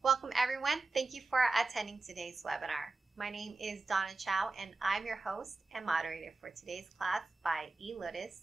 Welcome everyone. Thank you for attending today's webinar. My name is Donna Chow and I'm your host and moderator for today's class by eLotus,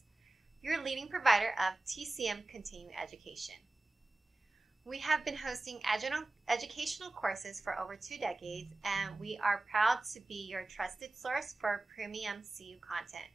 your leading provider of TCM continuing education. We have been hosting educational courses for over two decades and we are proud to be your trusted source for premium CEU content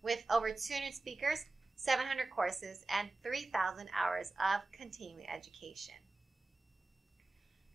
with over 200 speakers, 700 courses, and 3,000 hours of continuing education.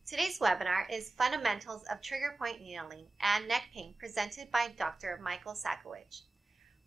Today's webinar is Fundamentals of Trigger Point Needling and Neck Pain presented by Dr. Michael Sakowich.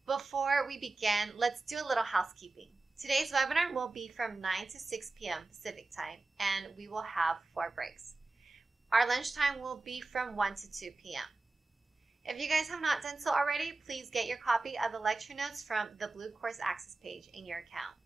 Before we begin, let's do a little housekeeping. Today's webinar will be from 9 to 6 p.m. Pacific time and we will have four breaks. Our lunchtime will be from 1 to 2 p.m. If you guys have not done so already, please get your copy of the lecture notes from the Blue Course Access page in your account.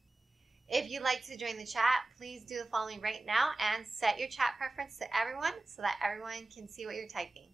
If you'd like to join the chat, please do the following right now and set your chat preference to everyone so that everyone can see what you're typing.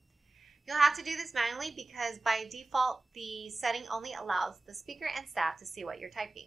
You'll have to do this manually because by default, the setting only allows the speaker and staff to see what you're typing.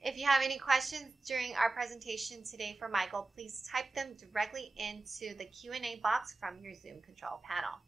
If you have any questions during our presentation today for Michael, please type them directly into the Q&A box from your Zoom control panel.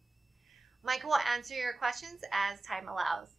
Michael will answer your questions as time allows.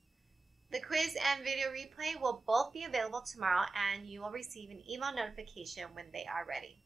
The quiz and video replay will both be available tomorrow and you will receive an email notification when they are ready.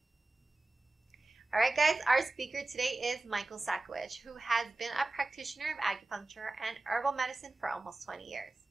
All right, guys, our speaker today is Michael Sakowich, who has been a practitioner of acupuncture and herbal medicine for almost 20 years.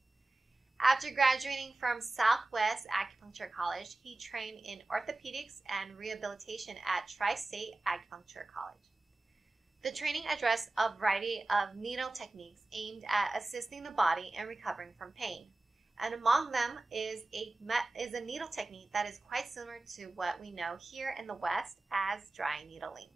After graduating from Southwest Acupuncture College, he trained in orthopedics and rehabilitation at Tri State Acupuncture College. The training addressed a variety of needle techniques aimed at assisting the body in recovering from pain. And among them is a, is a needle technique that is quite similar to what we know here in the West as dry needling.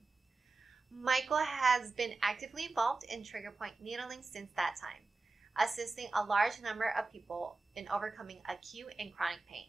Michael has been actively involved in trigger point needling since that time, assisting a large number of people in overcoming acute and chronic pain.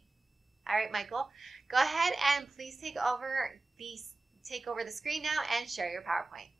All right, Michael, go ahead and please take over the take over the screen now and share your PowerPoint.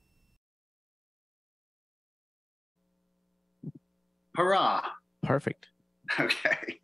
Hurrah. Perfect. Okay.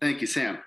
Thank you, Sam.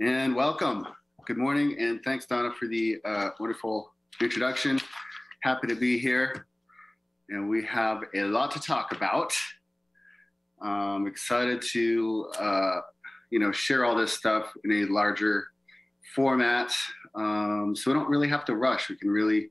And welcome. Good morning, and thanks, Donna, for the uh, wonderful introduction. Happy to be here. And we have a lot to talk about. I'm excited to, uh, you know, share all this stuff in a larger format. Um, so we don't really have to rush. We can really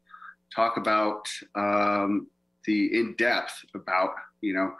talk about um, the in depth about, you know,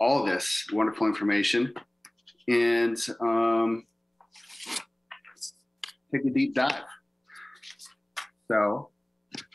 all this wonderful information and um, take a deep dive. So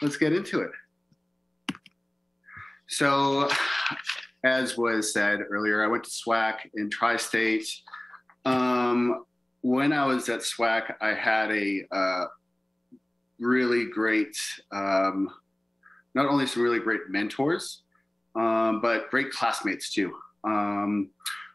let's get into it. So, as was said earlier, I went to SWAC in Tri State. Um, when I was at SWAC, I had a uh, really great, um, not only some really great mentors, um, but great classmates too. Um,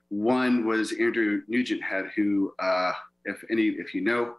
one was Andrew Nugent Head, who, uh, if any, if you know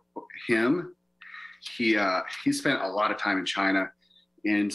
him, he uh, he spent a lot of time in China and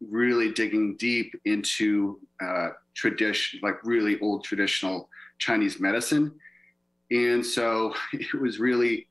really digging deep into uh, tradition, like really old traditional Chinese medicine. And so it was really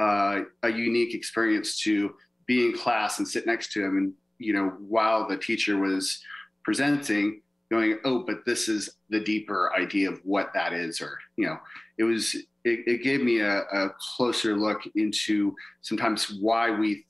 uh, a unique experience to be in class and sit next to him. And, you know, while the teacher was presenting going oh but this is the deeper idea of what that is or you know it was it, it gave me a, a, closer look into sometimes why we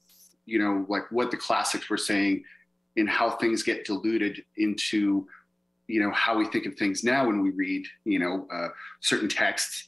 you know like what the classics were saying and how things get diluted into you know how we think of things now when we read you know uh, certain texts.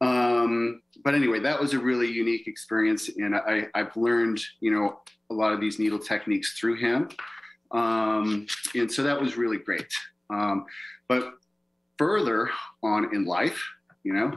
Um, but anyway that was a really unique experience and I, i've learned you know a lot of these needle techniques through him um, and so that was really great. Um, but further on in life, you know,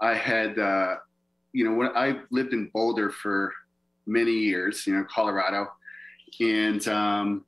I had, uh, you know, when I lived in Boulder for many years, you know, Colorado, and um,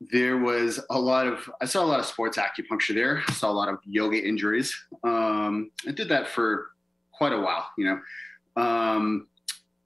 there was a lot of I saw a lot of sports acupuncture there. Saw a lot of yoga injuries. Um, I did that for quite a while, you know. Um,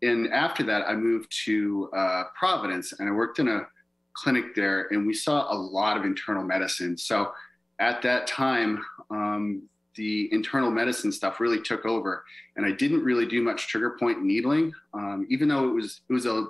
and after that, I moved to uh, Providence and I worked in a clinic there, and we saw a lot of internal medicine. So at that time, um, the internal medicine stuff really took over, and I didn't really do much trigger point needling, um, even though it was it was a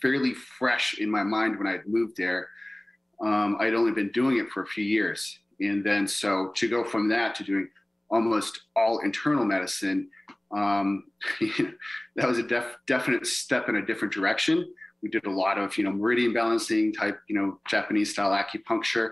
fairly fresh in my mind when I moved there. Um, I'd only been doing it for a few years, and then so to go from that to doing almost all internal medicine, um, that was a def- definite step in a different direction. We did a lot of you know meridian balancing type you know Japanese style acupuncture,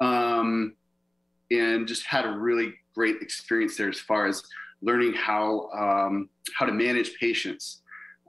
um, and just had a really great experience there as far as learning how um, how to manage patients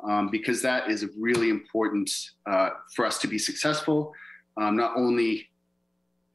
um, because that is really important uh, for us to be successful, um, not only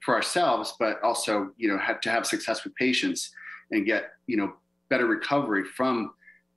for ourselves but also you know have to have success with patients and get you know better recovery from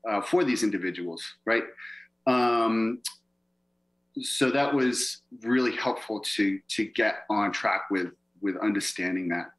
uh, for these individuals, right? Um, so that was really helpful to to get on track with with understanding that.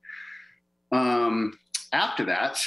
Um, after that,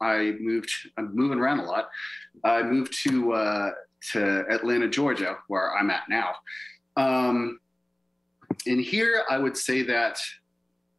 I moved. I'm moving around a lot. I moved to uh, to Atlanta, Georgia, where I'm at now. Um, and here, I would say that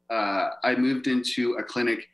uh, I moved into a clinic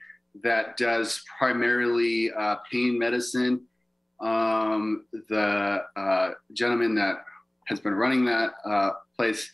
that does primarily uh, pain medicine. Um, the uh, gentleman that has been running that uh, place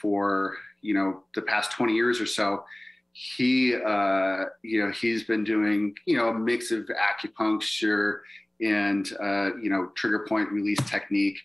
for you know the past 20 years or so he uh, you know he's been doing you know a mix of acupuncture and uh, you know trigger point release technique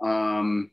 um,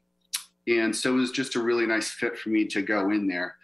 and so it was just a really nice fit for me to go in there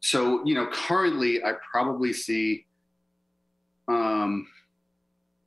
so you know currently i probably see um,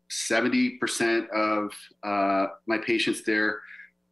70% of uh, my patients there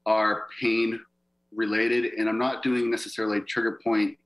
are pain related and i'm not doing necessarily trigger point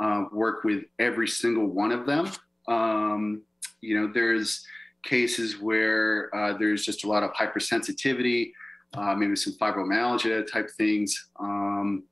uh, work with every single one of them. Um, you know, there's cases where uh, there's just a lot of hypersensitivity, uh, maybe some fibromyalgia type things, um,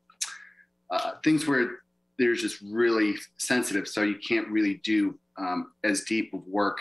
uh, things where there's just really sensitive, so you can't really do um, as deep of work.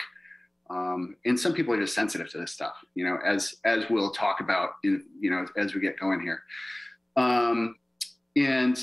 Um, and some people are just sensitive to this stuff, you know, as as we'll talk about in you know as we get going here. Um, and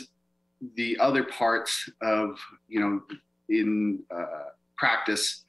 the other parts of you know in uh, practice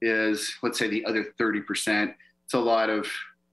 is let's say the other 30% it's a lot of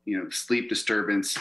you know sleep disturbance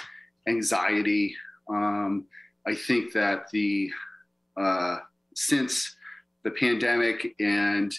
anxiety um, i think that the uh, since the pandemic and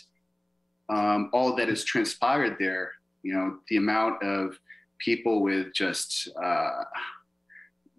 um, all that has transpired there you know the amount of people with just uh,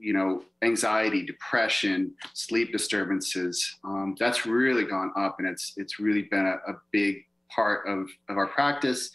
you know, anxiety, depression, sleep disturbances. Um, that's really gone up, and it's it's really been a, a, big part of of our practice.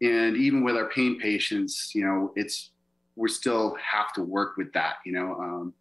And even with our pain patients, you know, it's we still have to work with that, you know, um,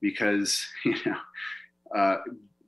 because you know, uh,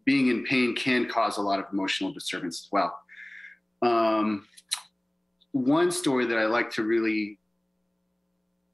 being in pain can cause a lot of emotional disturbance as well. Um, one story that I like to really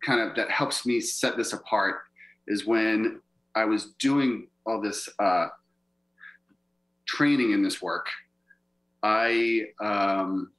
kind of that helps me set this apart is when I was doing all this uh, training in this work. I um,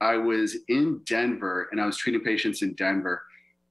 I was in Denver and I was treating patients in Denver.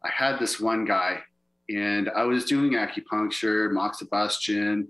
I had this one guy, and I was doing acupuncture, moxibustion.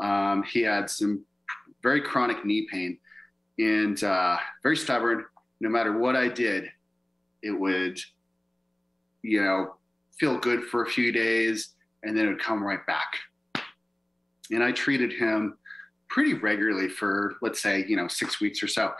Um, he had some very chronic knee pain and uh, very stubborn. No matter what I did, it would, you know, feel good for a few days, and then it would come right back. And I treated him pretty regularly for, let's say, you know, six weeks or so.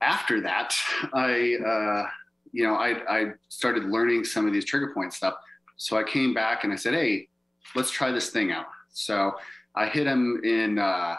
After that, I, uh, you know, I, I started learning some of these trigger point stuff. So I came back and I said, hey, let's try this thing out. So I hit him in, uh,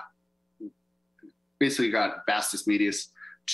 basically got vastus medius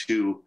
to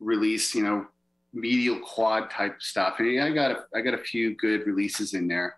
release, you know, medial quad type stuff. And I got a, I got a few good releases in there.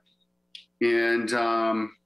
And, um,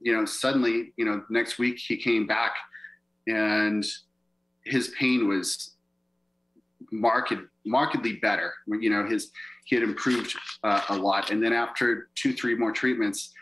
you know, suddenly, you know, next week he came back and his pain was marked, markedly better. You know, his, he had improved uh, a lot. And then after two, three more treatments,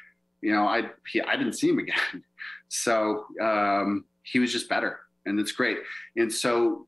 you know, I, he, I didn't see him again. So um, he was just better and it's great. And so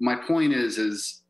my point is, is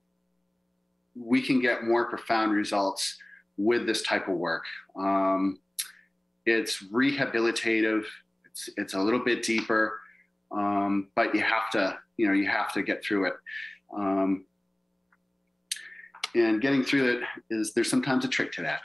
we can get more profound results with this type of work. Um, it's rehabilitative. It's it's a little bit deeper. um, but you have to, you know, you have to get through it. Um, and getting through it is there's sometimes a trick to that.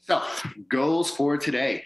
So, goals for today.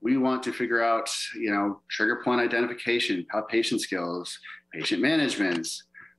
We want to figure out, you know, trigger point identification, palpation skills, patient management,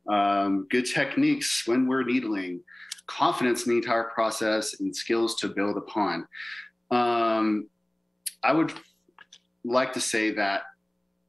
um, good techniques when we're needling, confidence in the entire process, and skills to build upon. Um, I would like to say that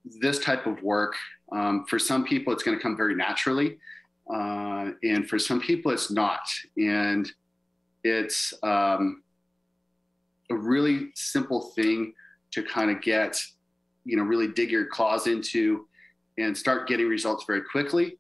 this type of work, um, for some people, it's going to come very naturally. Uh, and for some people, it's not. And it's um, a really simple thing to kind of get, you know, really dig your claws into and start getting results very quickly.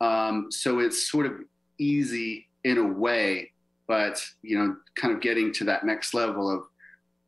Um, so it's sort of easy in a way, but you know, kind of getting to that next level of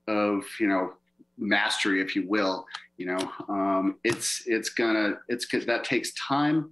of you know mastery, if you will. You know, um, it's it's gonna it's good that takes time,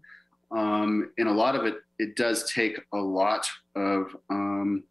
um, and a lot of it it does take a lot of um,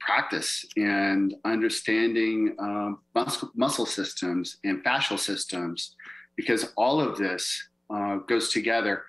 practice and understanding um, muscle, muscle systems and fascial systems, because all of this uh, goes together.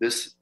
This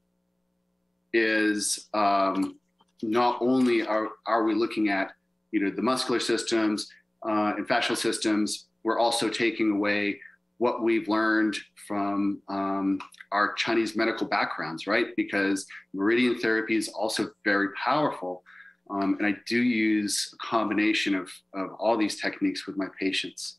is um, not only are, are we looking at you know the muscular systems uh, and fascial systems, we're also taking away what we've learned from um, our Chinese medical backgrounds, right? Because meridian therapy is also very powerful. Um, and I do use a combination of, of all these techniques with my patients.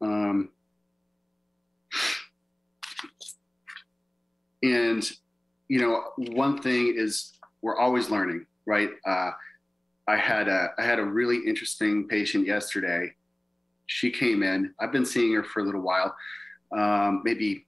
Um, and you know one thing is we're always learning right uh, i had a i had a really interesting patient yesterday. She came in. I've been seeing her for a little while um, maybe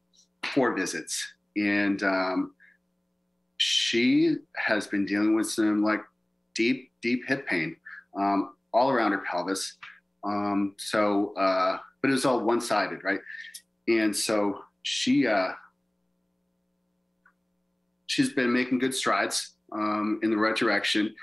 four visits. And um, she has been dealing with some like deep deep hip pain um, all around her pelvis. Um, so uh, but it was all one-sided right? And so she uh, she's been making good strides um, in the right direction.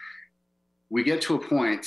We get to a point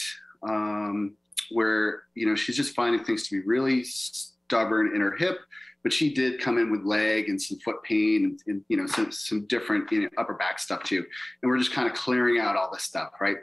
um, where you know she's just finding things to be really stubborn in her hip, but she did come in with leg and some foot pain and, and you know some some different you know, upper back stuff too. And we're just kind of clearing out all this stuff, right?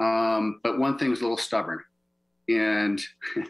Um, but one thing was a little stubborn, and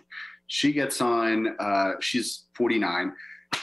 she gets on. Uh, she's 49.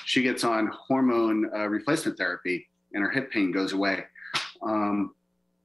She gets on hormone uh, replacement therapy and her hip pain goes away. Um,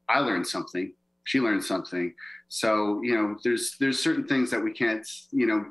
I learned something. She learned something. So you know, there's there's certain things that we can't you know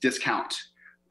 discount.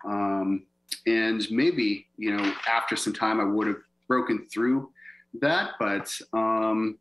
Um, and maybe you know after some time I would have broken through that, but um,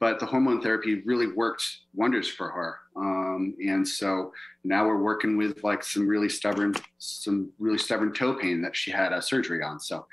but the hormone therapy really worked wonders for her. Um, and so now we're working with like some really stubborn, some really stubborn toe pain that she had a surgery on. So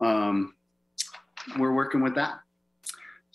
um, we're working with that.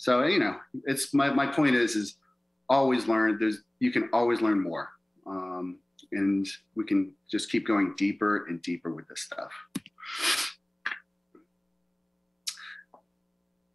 So you know, it's my my point is is always learn. There's you can always learn more, um, and we can just keep going deeper and deeper with this stuff.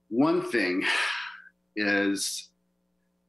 One thing is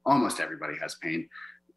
almost everybody has pain,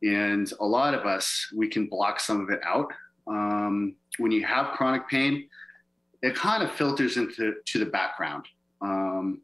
and a lot of us we can block some of it out. Um, when you have chronic pain, it kind of filters into to the background. Um,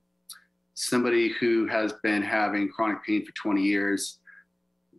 somebody who has been having chronic pain for 20 years,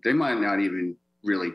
they might not even really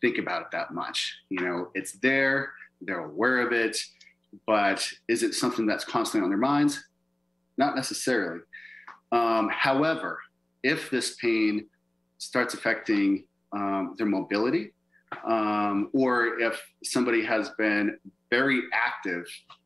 think about it that much. You know, it's there, they're aware of it, but is it something that's constantly on their minds? Not necessarily. Um, however, if this pain starts affecting um, their mobility, um, or if somebody has been very active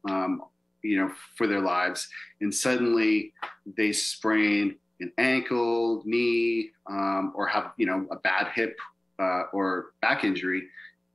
um, you know, for their lives, and suddenly they sprain an ankle, knee, um, or have you know a bad hip uh, or back injury,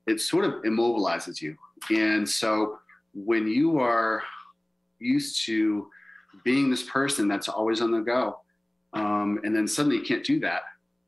it sort of immobilizes you. And so when you are used to being this person that's always on the go, um, and then suddenly you can't do that,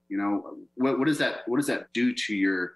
you know, what, what does that what does that do to your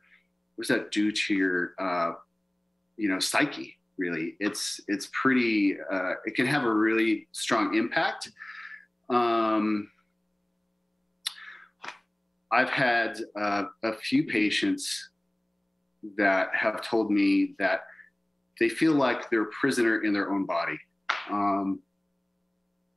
what does that do to your uh, you know psyche? Really it's it's pretty uh, it can have a really strong impact um, I've had uh, a few patients that have told me that they feel like they're a prisoner in their own body. Um,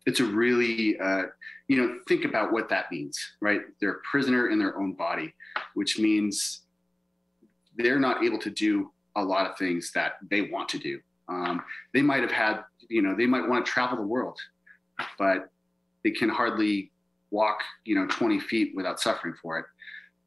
it's a really, uh, you know, think about what that means, right? They're a prisoner in their own body, which means they're not able to do a lot of things that they want to do. Um, they might have had, you know, they might want to travel the world, but they can hardly walk, you know, 20 feet without suffering for it.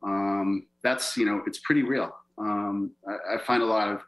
Um, that's, you know, it's pretty real. Um, I, I, find a lot of,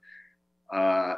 uh,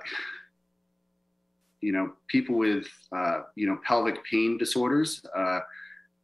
you know, people with, uh, you know, pelvic pain disorders. Uh,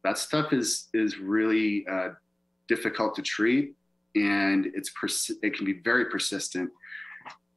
that stuff is is really uh, difficult to treat, and it's pers- it can be very persistent,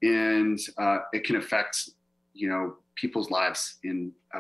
and uh, it can affect, you know, people's lives in a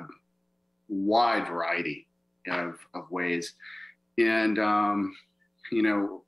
wide variety of, of ways. And, um, you know,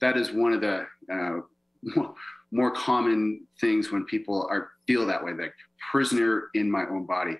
that is one of the uh, more common things when people are feel that way, like prisoner in my own body.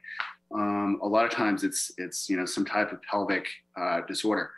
Um, a lot of times it's, it's, you know, some type of pelvic uh, disorder.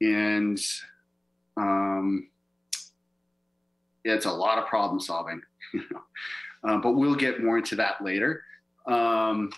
And um, it's a lot of problem solving, know. Uh, but we'll get more into that later. Um,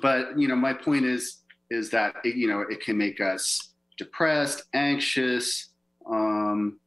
but you know, my point is is that it, you know it can make us depressed, anxious. Um,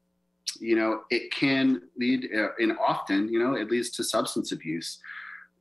you know, it can lead, uh, and often, you know, it leads to substance abuse.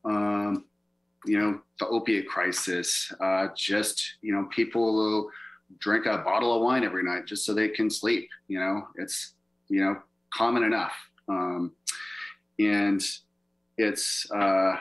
Um, you know, the opiate crisis. Uh, just you know, people will drink a bottle of wine every night just so they can sleep. You know, it's you know common enough, um, and it's uh,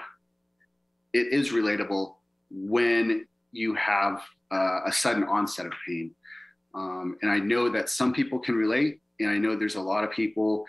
it is relatable when you have uh, a sudden onset of pain. Um, and I know that some people can relate, and I know there's a lot of people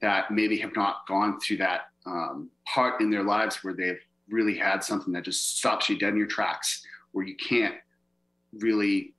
that maybe have not gone through that um, part in their lives where they've really had something that just stops you dead in your tracks, where you can't really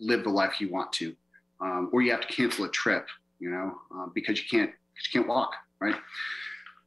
live the life you want to, um, or you have to cancel a trip, you know, uh, because you can't you can't walk, right?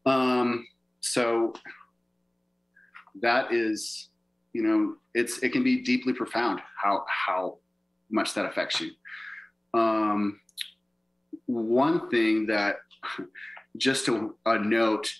Um, so that is you know, it's it can be deeply profound how how much that affects you. Um, one thing that just a, a note,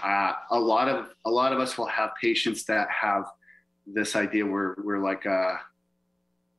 uh, a lot of a lot of us will have patients that have this idea where we're like uh,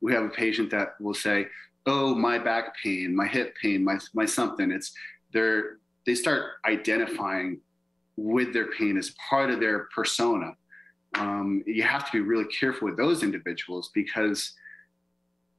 we have a patient that will say, "Oh, my back pain, my hip pain, my my something." It's they're they start identifying with their pain as part of their persona um, you have to be really careful with those individuals because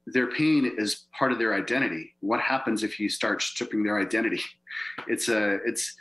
their pain is part of their identity. What happens if you start stripping their identity? It's a it's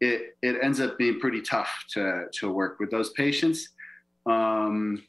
it it ends up being pretty tough to to work with those patients. Um,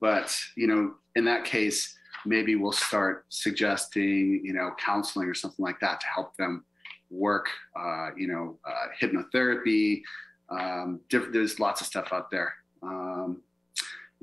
but you know, in that case, maybe we'll start suggesting you know counseling or something like that to help them work. Uh, you know, uh, hypnotherapy. Um, diff- there's lots of stuff out there um,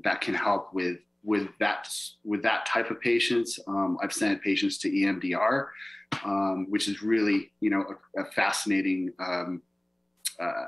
that can help with with that with that type of patients. Um, I've sent patients to EMDR, um, which is really you know a, a fascinating um, uh,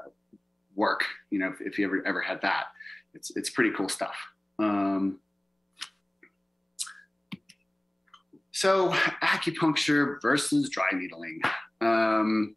work. You know, if, if, you ever ever had that, it's it's pretty cool stuff. Um, so acupuncture versus dry needling. Um,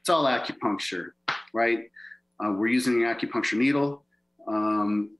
it's all acupuncture, right? Uh, we're using an acupuncture needle um,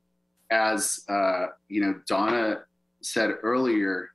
as uh, you know, Donna said earlier,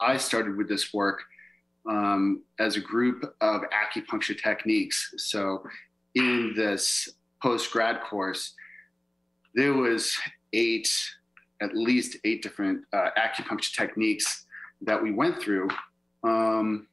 I started with this work um, as a group of acupuncture techniques. So in this post grad course, there was eight, at least eight different uh, acupuncture techniques that we went through. Um,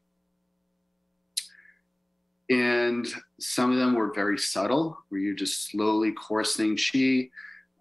and some of them were very subtle, where you're just slowly coursing chi,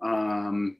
um,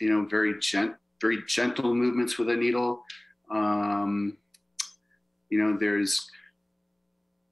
you know, very gent, very gentle movements with a needle. Um, you know, there's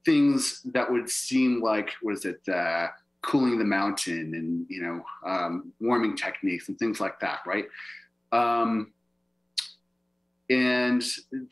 things that would seem like was it uh, cooling the mountain and you know um, warming techniques and things like that, right? Um, and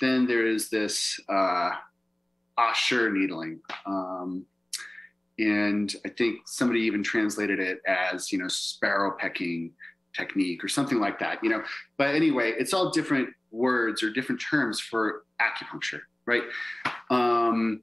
then there is this. Uh, Assur needling. Um, and I think somebody even translated it as, you know, sparrow pecking technique or something like that, you know. But anyway, it's all different words or different terms for acupuncture, right? Um,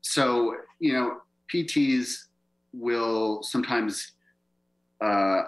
so, you know, PTs will sometimes uh,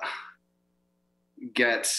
get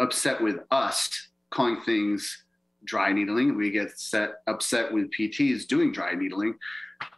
upset with us calling things dry needling. We get set, upset with PTs doing dry needling.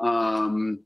Um,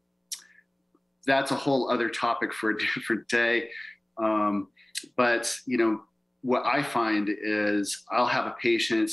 that's a whole other topic for a different day. Um, but you know, what I find is I'll have a patient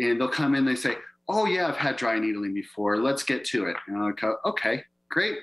and they'll come in, they say, Oh yeah, I've had dry needling before. Let's get to it. And I'll go, okay, great.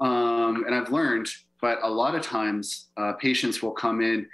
Um, and I've learned, but a lot of times uh, patients will come in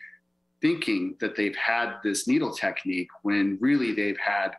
thinking that they've had this needle technique when really they've had,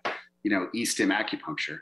you know, E-stim acupuncture.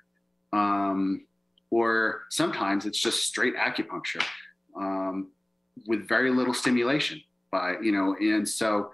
Um, or sometimes it's just straight acupuncture um, with very little stimulation by, you know, and so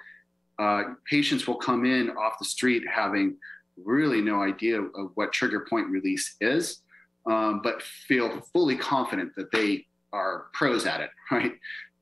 uh, patients will come in off the street having really no idea of what trigger point release is, um, but feel fully confident that they are pros at it, right?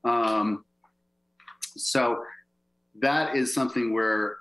Um, so that is something where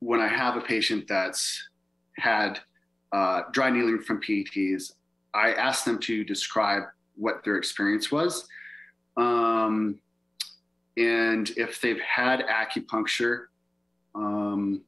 when I have a patient that's had uh, dry needling from PTs, I ask them to describe what their experience was. Um, and if they've had acupuncture, um,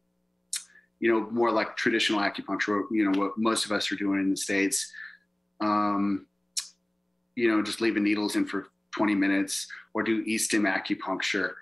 you know, more like traditional acupuncture, you know, what most of us are doing in the States, um, you know, just leaving needles in for 20 minutes or do E-stim acupuncture.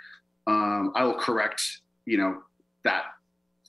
Um, I will correct, you know, that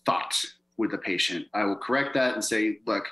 thought with the patient. I will correct that and say, look,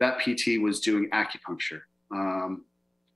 that PT was doing acupuncture, um,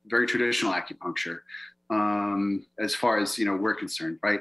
very traditional acupuncture, um, as far as you know we're concerned, right?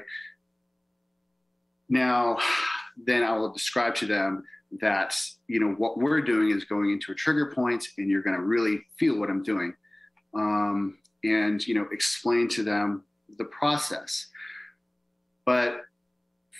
Now, then I will describe to them that you know what we're doing is going into a trigger point, and you're going to really feel what I'm doing, um, and you know explain to them the process. But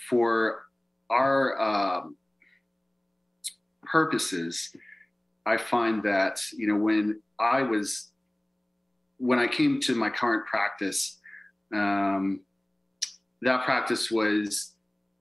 for our um, purposes, I find that you know when I was when I came to my current practice, um, that practice was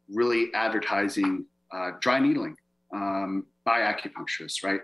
really advertising uh, dry needling um, by acupuncturists, right?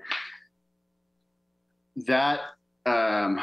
That um,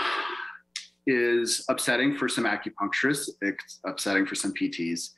is upsetting for some acupuncturists, it's upsetting for some PTs.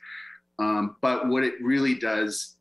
Um, but what it really does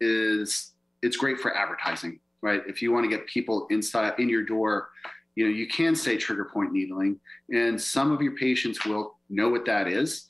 is it's great for advertising, right? If you want to get people inside in your door, you know, you can say trigger point needling, and some of your patients will know what that is.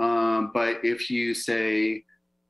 Um, but if you say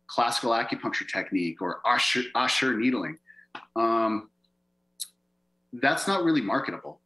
classical acupuncture technique or Usher, Usher needling, um, that's not really marketable.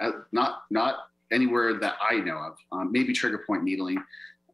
Uh, not not anywhere that I know of. Um, maybe trigger point needling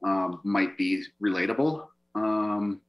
um, might be relatable, um,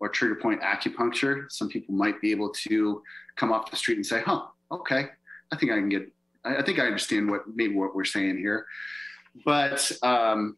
or trigger point acupuncture. Some people might be able to come off the street and say, "Huh, okay, I think I can get. I, think I understand what maybe what we're saying here." But um,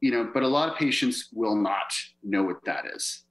you know, but a lot of patients will not know what that is.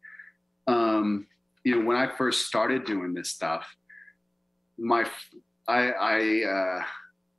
Um, you know, when I first started doing this stuff, my I I uh,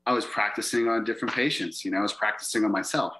I was practicing on different patients. You know, I was practicing on myself,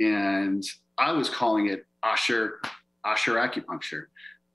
and I was calling it Usher Usher acupuncture.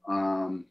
Um,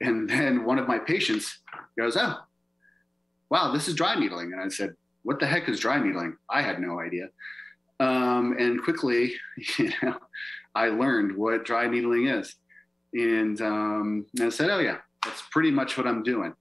and then one of my patients goes, "Oh, wow, this is dry needling," and I said, "What the heck is dry needling?" I had no idea. Um, and quickly, you know, I learned what dry needling is, and, um, and I said, "Oh yeah, that's pretty much what I'm doing."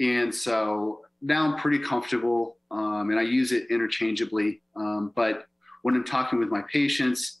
And so now I'm pretty comfortable um, and I use it interchangeably. Um, but when I'm talking with my patients,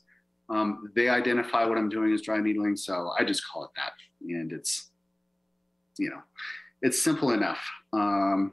um, they identify what I'm doing as dry needling. So I just call it that. And it's, you know, it's simple enough. Um,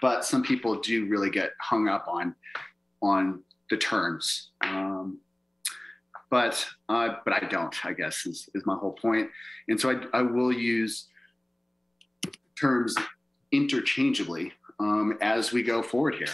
but some people do really get hung up on, on the terms. Um, but, uh, but I don't, I guess is, is my whole point. And so I, I will use terms interchangeably um, as we go forward here.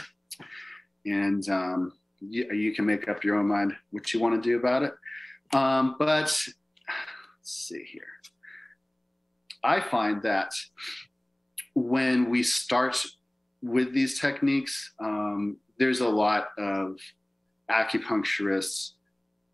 And um, you, you, can make up your own mind what you want to do about it. Um, but let's see here. I find that when we start with these techniques, um, there's a lot of acupuncturists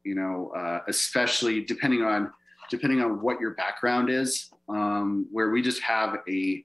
you know, uh, especially depending on depending on what your background is, um, where we just have a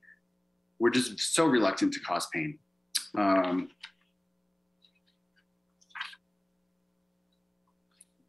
we're just so reluctant to cause pain. Um,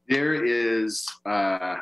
there is uh,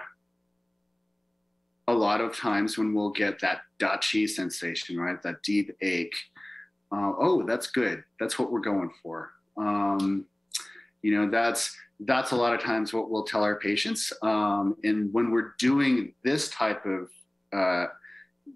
a lot of times when we'll get that de qi sensation, right? That deep ache. Uh, oh, that's good. That's what we're going for. Um, you know, that's that's a lot of times what we'll tell our patients. Um, and when we're doing this type of, uh,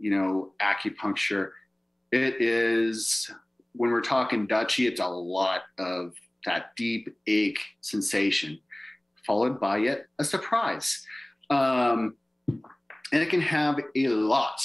you know, acupuncture, it is when we're talking de qi, it's a lot of that deep ache sensation, followed by it a surprise. Um, and it can have a lot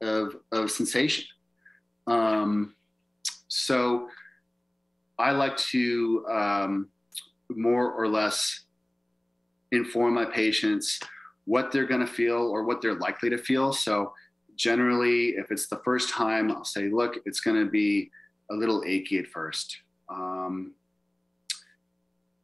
of, of sensation. Um, so I like to um, more or less inform my patients what they're going to feel or what they're likely to feel. So generally, if it's the first time, I'll say, look, it's going to be a little achy at first. Um,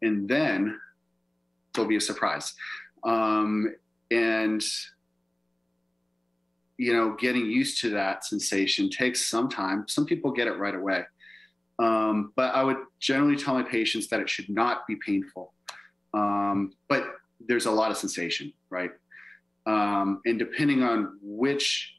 and then there'll be a surprise. Um, and you know, getting used to that sensation takes some time. Some people get it right away. Um, but I would generally tell my patients that it should not be painful. Um, but there's a lot of sensation, right? Um, and depending on which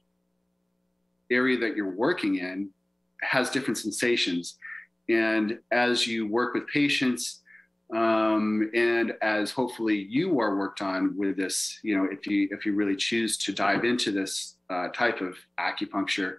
area that you're working in, has different sensations. And as you work with patients, um, and as hopefully you are worked on with this, you know, if you if you really choose to dive into this uh, type of acupuncture,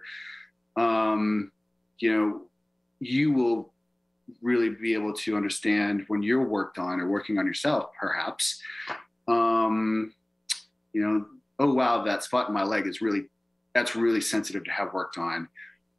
um, you know, you will really be able to understand when you're worked on or working on yourself, perhaps. Um, you know, oh wow, that spot in my leg is really that's really sensitive to have worked on,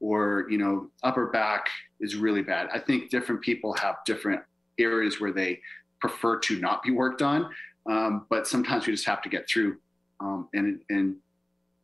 or you know, upper back is really bad. I think different people have different areas where they prefer to not be worked on, um, but sometimes we just have to get through um, and and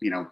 you know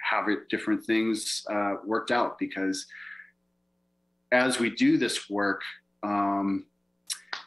have it different things uh, worked out because as we do this work, um,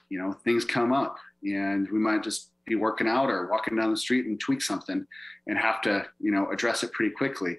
you know, things come up and we might just be working out or walking down the street and tweak something and have to, you know, address it pretty quickly.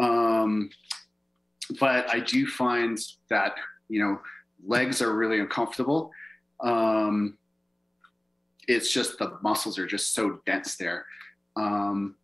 Um, but I do find that, you know, legs are really uncomfortable. Um, it's just the muscles are just so dense there. Um,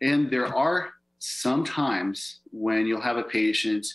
and there are sometimes when you'll have a patient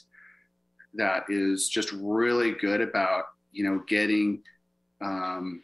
that is just really good about you know getting um,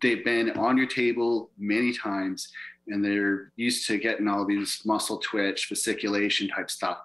they've been on your table many times and they're used to getting all these muscle twitch fasciculation type stuff.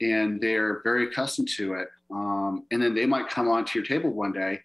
And they're very accustomed to it. Um, and then they might come onto your table one day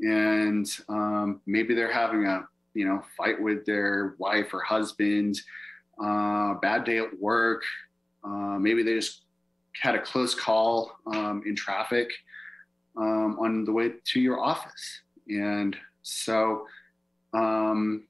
and um, maybe they're having a you know fight with their wife or husband uh, bad day at work. Uh, maybe they just had a close call um, in traffic um, on the way to your office. And so um,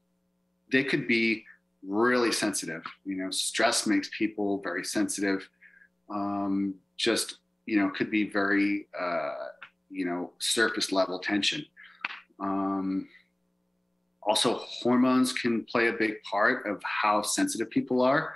they could be really sensitive. You know, stress makes people very sensitive. Um, just, you know, could be very, uh, you know, surface level tension. Um, also, hormones can play a big part of how sensitive people are.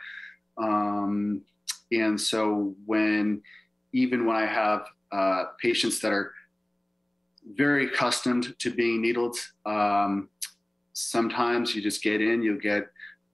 Um, and so when even when I have uh, patients that are very accustomed to being needled, um, sometimes you just get in, you'll get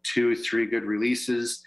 two, three good releases,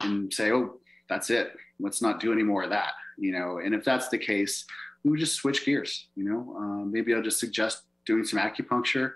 and say, "Oh, that's it. Let's not do any more of that." You know, and if that's the case, we would just switch gears. You know, uh, maybe I'll just suggest doing some acupuncture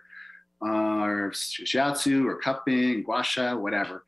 uh, or shiatsu or cupping, gua sha, whatever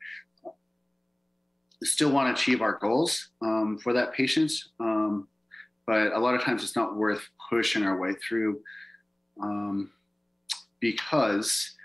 still want to achieve our goals um, for that patient. Um, but a lot of times it's not worth pushing our way through um, because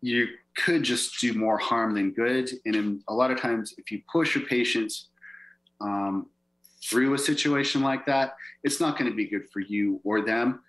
you could just do more harm than good. And in, a lot of times, if you push your patients um, through a situation like that, it's not going to be good for you or them.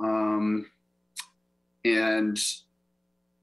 Um, and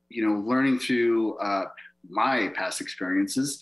you know, learning through uh, my past experiences,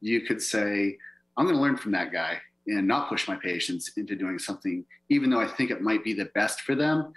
you could say, I'm going to learn from that guy and not push my patients into doing something, even though I think it might be the best for them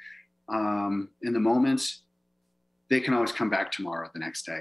um, in the moment. they can always come back tomorrow, the next day,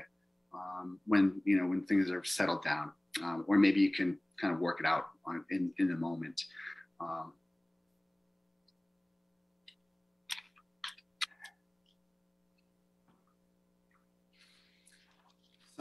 um, when you know when things are settled down, um, or maybe you can kind of work it out on, in in the moment. Um,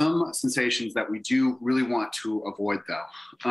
some sensations that we do really want to avoid though.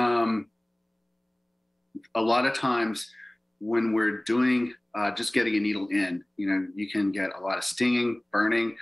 A lot of times when we're doing uh, just getting a needle in, you know, you can get a lot of stinging, burning.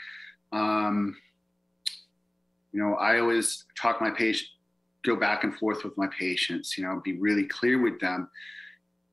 Um, you know, I always talk my patient, go back and forth with my patients, you know, be really clear with them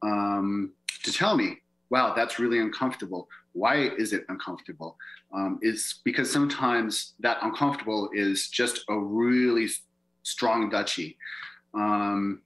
um, to tell me, wow, that's really uncomfortable. Why is it uncomfortable? Um, it's because sometimes that uncomfortable is just a really strong de qi. Um,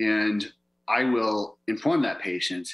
and I will inform that patient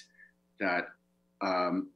that um,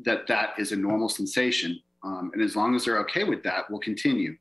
that that is a normal sensation, um, and as long as they're okay with that, we'll continue.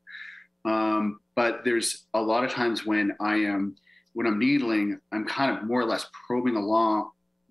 Um, but there's a lot of times when I am when I'm needling, I'm kind of more or less probing along,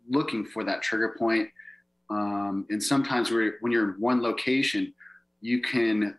looking for that trigger point. Um, and sometimes when you're in one location, you can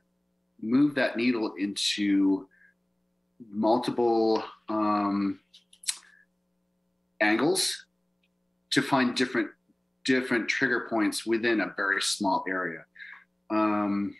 move that needle into multiple um, angles to find different different trigger points within a very small area. Um,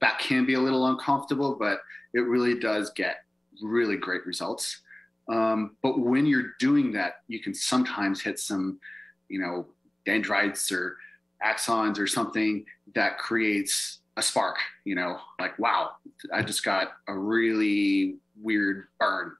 that can be a little uncomfortable, but it really does get really great results. Um, but when you're doing that, you can sometimes hit some, you know, dendrites or axons or something that creates a spark, you know, like, wow, I just got a really weird burn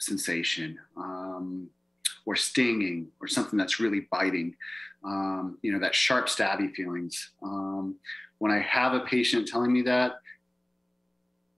sensation um, or stinging or something that's really biting. Um, you know, that sharp, stabby feelings. Um, when I have a patient telling me that,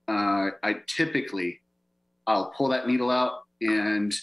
uh, I typically I'll pull that needle out and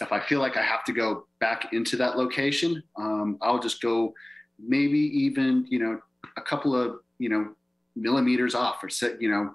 if I feel like I have to go back into that location, um, I'll just go maybe even you know a couple of you know millimeters off or set you know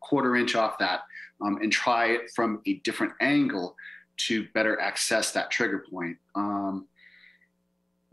quarter inch off that um, and try it from a different angle to better access that trigger point. Um,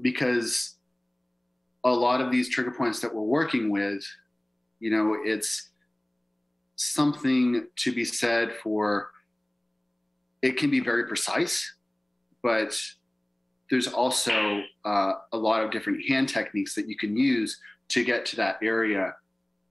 because a lot of these trigger points that we're working with, you know, it's something to be said for it can be very precise, but there's also uh, a lot of different hand techniques that you can use to get to that area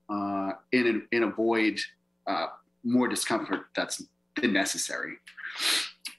uh, and, and avoid uh, more discomfort that's been necessary.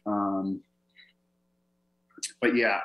Um, but yeah,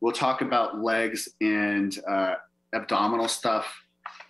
we'll talk about legs and uh, abdominal stuff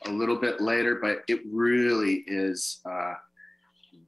a little bit later, but it really is uh,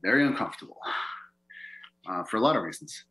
very uncomfortable uh, for a lot of reasons.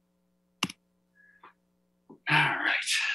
All right.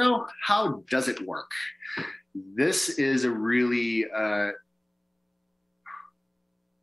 So, how does it work? This is a really uh,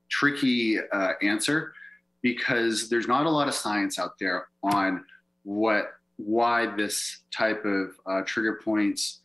tricky uh, answer because there's not a lot of science out there on what why this type of uh, trigger points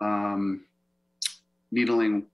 um, needling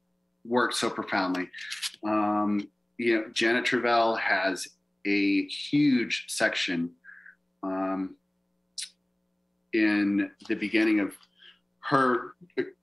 works so profoundly. Um, you know, Janet Travell has a huge section um, in the beginning of her,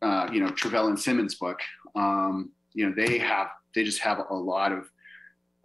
uh, you know, Travell and Simons book. Um, you know, they have they just have a lot of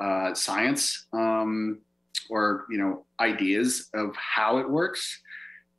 uh, science um, or you know ideas of how it works,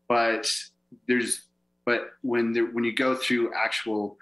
but there's but when there, when you go through actual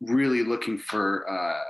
really looking for uh,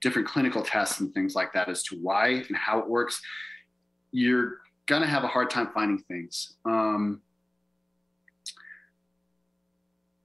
different clinical tests and things like that as to why and how it works, you're gonna have a hard time finding things. Um,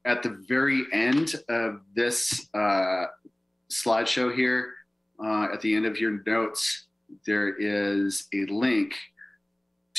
at the very end of this uh, slideshow here, uh, at the end of your notes, there is a link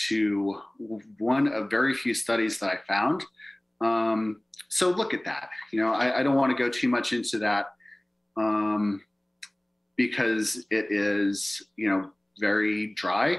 to one of very few studies that I found. Um, so look at that. You know, I, I don't want to go too much into that um, because it is, you know, very dry.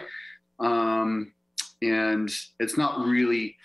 Um, and it's not really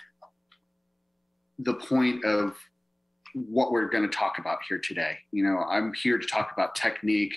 the point of what we're going to talk about here today. You know, I'm here to talk about technique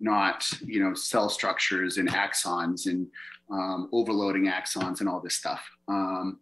not you know cell structures and axons and um, overloading axons and all this stuff. Um,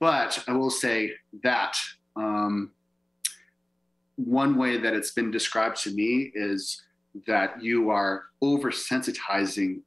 but I will say that um, one way that it's been described to me is that you are oversensitizing,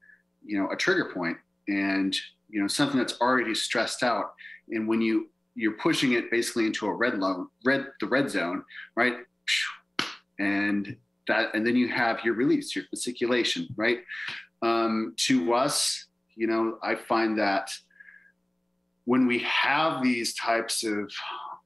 you know, a trigger point and you know something that's already stressed out. And when you you're pushing it basically into a red red the red zone, right? And that and then you have your release, your fasciculation, right? Um, to us, you know, I find that when we have these types of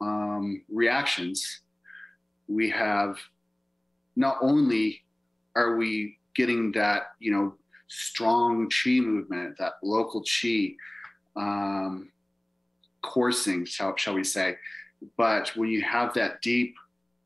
um, reactions, we have not only are we getting that, you know, strong chi movement, that local chi um, coursing, shall, shall we say, but when you have that deep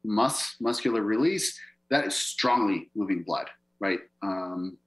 mus- muscular release, that is strongly moving blood, right? Um,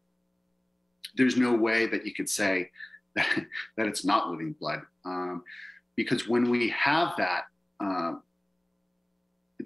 there's no way that you could say that, that it's not moving blood. Um, because when we have that, uh,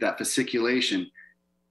that fasciculation,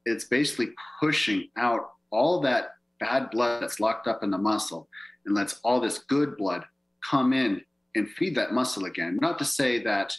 it's basically pushing out all that bad blood that's locked up in the muscle and lets all this good blood come in and feed that muscle again. Not to say that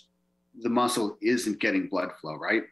the muscle isn't getting blood flow, right?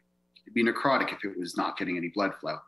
It'd be necrotic if it was not getting any blood flow,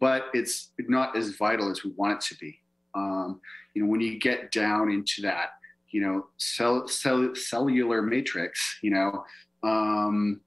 but it's not as vital as we want it to be. Um, you know, when you get down into that, you know, cell, cell, cellular matrix, you know, um,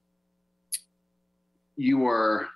you are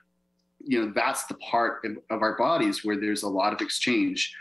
you know that's the part of, of, our bodies where there's a lot of exchange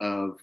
of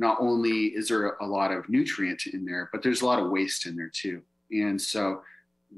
not only is there a lot of nutrient in there but there's a lot of waste in there too. And so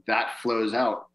that flows out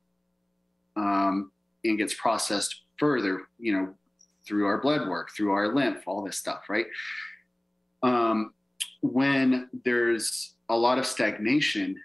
um, and gets processed further you know through our blood work through our lymph all this stuff right? Um, when there's a lot of stagnation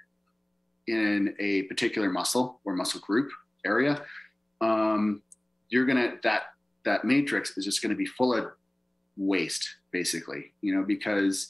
in a particular muscle or muscle group area um, you're gonna that that matrix is just gonna be full of waste, basically. You know, because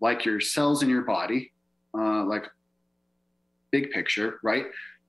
like your cells in your body, uh, like big picture, right?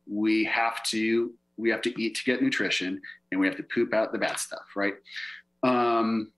We have to we have to eat to get nutrition, and we have to poop out the bad stuff, right? Um,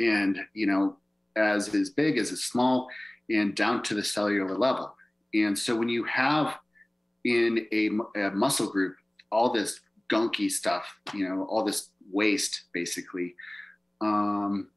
and you know, as is big as is small, and down to the cellular level. And so when you have in a, a muscle group all this gunky stuff, you know, all this waste basically. Um,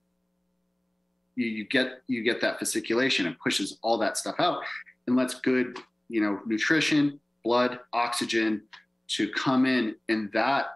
you, you get you get that fasciculation and pushes all that stuff out and lets good, you know, nutrition, blood, oxygen to come in, and that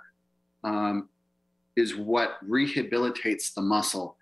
um, is what rehabilitates the muscle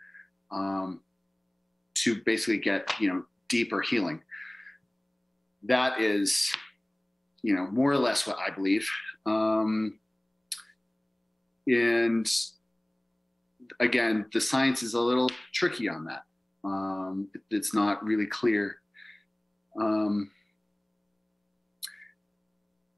um, to basically get you know deeper healing. That is, you know, more or less what I believe. Um, and again, the science is a little tricky on that. Um, it, it's not really clear. Um,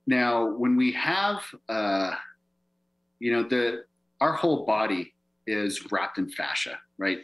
now, when we have, uh, you know, the our whole body is wrapped in fascia, right?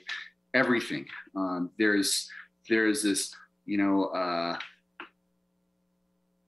Everything. Um, there's there's this, you know, uh,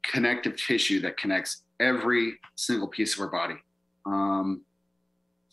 connective tissue that connects every single piece of our body. Um,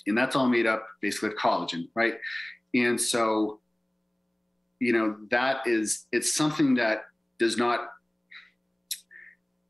and that's all made up basically of collagen, right? And so, you know, that is it's something that does not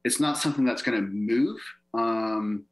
it's not something that's going to move um,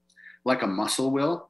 like a muscle will,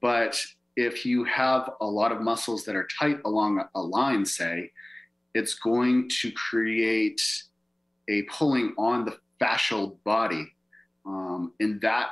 but if you have a lot of muscles that are tight along a line, say, it's going to create a pulling on the fascial body. Um, and that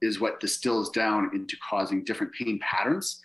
is what distills down into causing different pain patterns.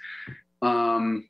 Um,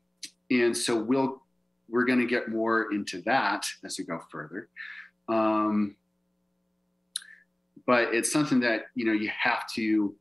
and so we'll we're going to get more into that as we go further. Um, but it's something that you know you have to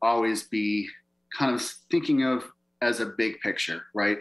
always be kind of thinking of as a big picture, right?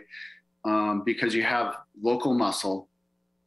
Um, because you have local muscle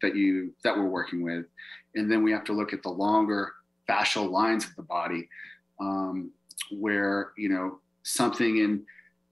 that you that we're working with, and then we have to look at the longer fascial lines of the body. Um, where you know something in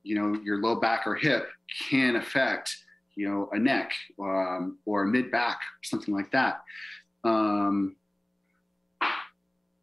you know your low back or hip can affect you know a neck um, or a mid back something like that. Um,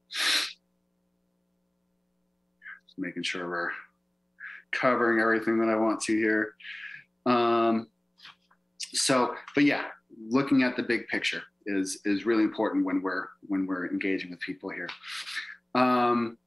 just making sure we're covering everything that i want to here. Um, so but yeah looking at the big picture is is really important when we're when we're engaging with people here. Um,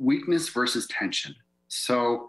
weakness versus tension. So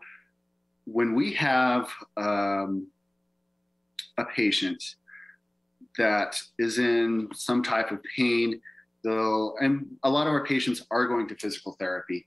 when we have um, a patient that is in some type of pain, though, and a lot of our patients are going to physical therapy.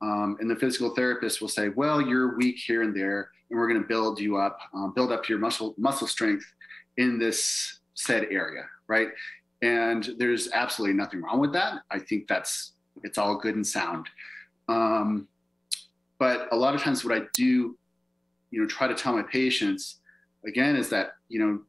Um, and the physical therapist will say, "Well, you're weak here and there, and we're going to build you up, um, build up your muscle muscle strength in this said area, right?" And there's absolutely nothing wrong with that. I think that's it's all good and sound. Um, but a lot of times, what I do, you know, try to tell my patients again is that you know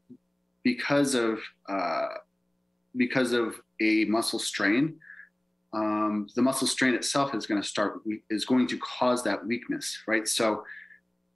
because of uh, because of a muscle strain, um, the muscle strain itself is going to start is going to cause that weakness, right? So,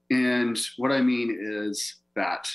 and what I mean is that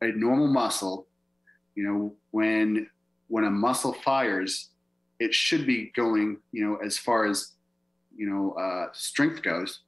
a normal muscle, you know, when when a muscle fires, it should be going, you know, as far as you know uh, strength goes,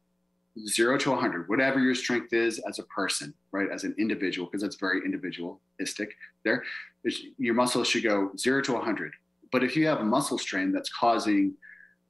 zero to 100, whatever your strength is as a person, right, as an individual, because that's very individualistic there, your muscle should go zero to 100. But if you have a muscle strain that's causing,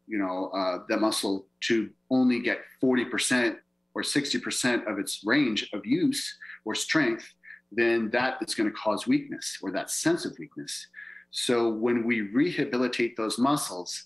you know, uh, that muscle to only get 40% or 60% of its range of use or strength, then that is going to cause weakness or that sense of weakness. So when we rehabilitate those muscles,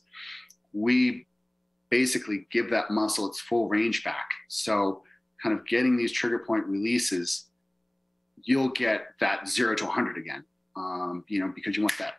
we basically give that muscle its full range back. So, kind of getting these trigger point releases, you'll get that zero to 100 again, um, you know, because you want that,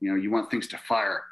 you know, you want things to fire.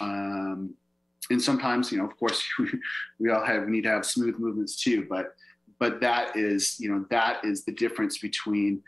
Um, and sometimes, you know, of course, we, all have, we need to have smooth movements too, but, but that is, you know, that is the difference between,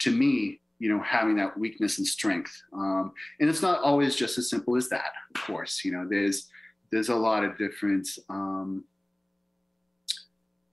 to me, you know, having that weakness and strength. Um, and it's not always just as simple as that, of course, you know, there's, there's a lot of different um,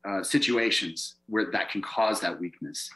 uh, situations where that can cause that weakness.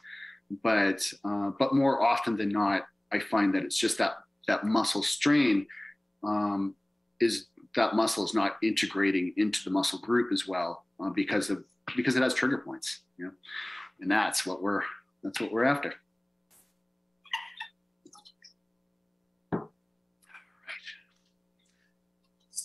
But uh, but more often than not, I find that it's just that that muscle strain um, is that muscle is not integrating into the muscle group as well uh, because of because it has trigger points, you know, and that's what we're that's what we're after.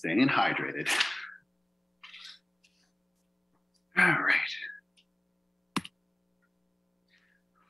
Staying hydrated. All right.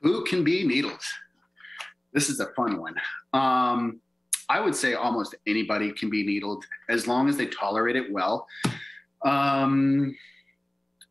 Who can be needled? This is a fun one. Um, I would say almost anybody can be needled as long as they tolerate it well. Um,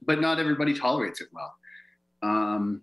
but not everybody tolerates it well. Um,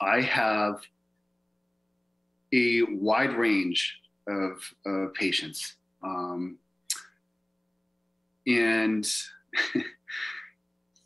I have a wide range of, of patients. Um, and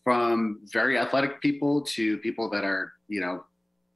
from very athletic people to people that are you know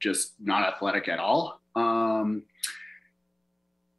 just not athletic at all. Um,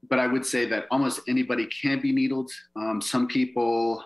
but i would say that almost anybody can be needled. Um, some people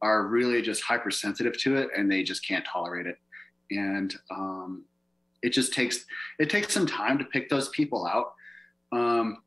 are really just hypersensitive to it and they just can't tolerate it. And um, it just takes it takes some time to pick those people out. Um,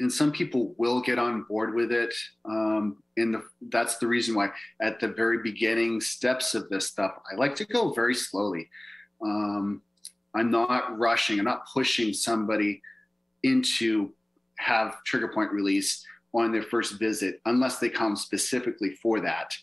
and some people will get on board with it. Um, and the, that's the reason why at the very beginning steps of this stuff, I like to go very slowly. Um, I'm not rushing. I'm not pushing somebody into have trigger point release on their first visit unless they come specifically for that.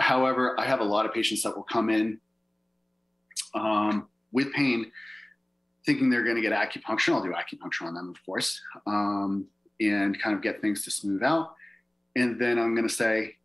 However, I have a lot of patients that will come in um, with pain thinking they're going to get acupuncture. I'll do acupuncture on them, of course, um, and kind of get things to smooth out. And then I'm going to say,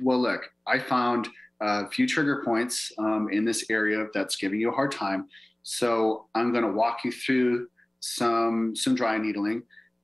well, look, I found a few trigger points um, in this area that's giving you a hard time. So I'm going to walk you through some some dry needling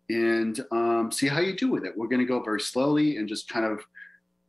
and um, see how you do with it. We're going to go very slowly and just kind of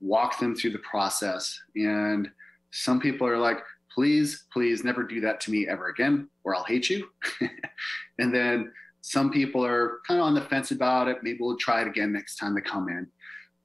walk them through the process. And some people are like, please, please never do that to me ever again, or I'll hate you. and then some people are kind of on the fence about it. Maybe we'll try it again next time they come in.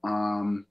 Um,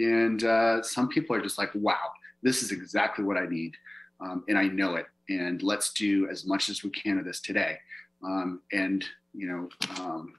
and uh, some people are just like, wow, this is exactly what I need. Um, and I know it. And let's do as much as we can of this today. Um, and, you know, um,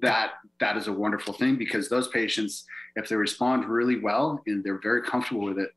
that that is a wonderful thing because those patients, if they respond really well and they're very comfortable with it,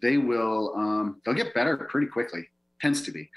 they will um, they'll get better pretty quickly. Tends to be.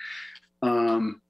Um,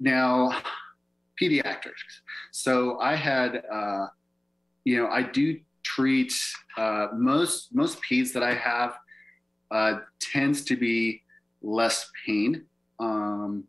now, pediatrics. So I had uh, you know, I do treat uh, most most peds that I have uh, tends to be less pain. Um,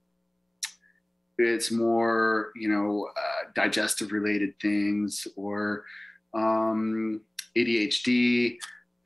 it's more, you know, uh, digestive related things or um, ADHD,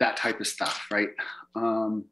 that type of stuff, right? Um,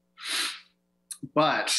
but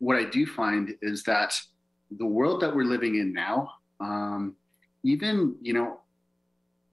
what I do find is that the world that we're living in now, um, even, you know,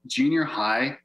junior high,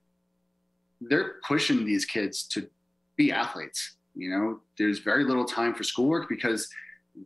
they're pushing these kids to be athletes. You know, there's very little time for schoolwork because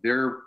they're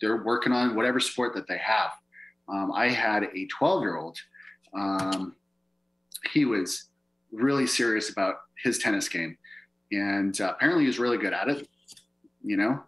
they're working on whatever sport that they have. Um, I had a 12 year old. Um, he was really serious about his tennis game, and uh, apparently he was really good at it. You know,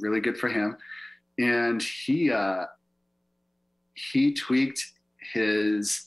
really good for him. And he uh, he tweaked his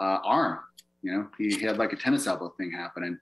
uh, arm. You know, he, he had like a tennis elbow thing happening,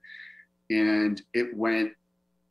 and it went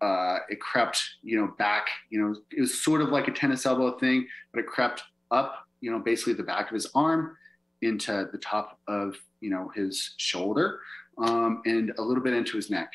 uh, it crept, you know, back, you know, it was sort of like a tennis elbow thing, but it crept up, you know, basically the back of his arm into the top of, you know, his shoulder um, and a little bit into his neck.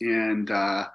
And uh,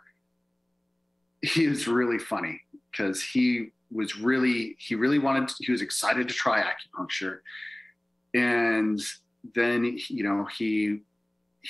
he was really funny because he was really, he really wanted, to, he was excited to try acupuncture. And then, you know, he,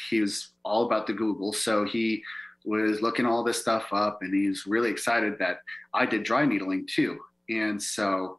he was all about the Google. So he was looking all this stuff up and he's really excited that I did dry needling too. And so,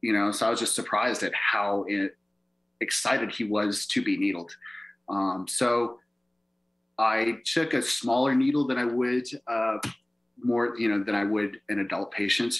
you know, so I was just surprised at how it, excited he was to be needled. Um, so I took a smaller needle than I would uh, more, you know, than I would an adult patient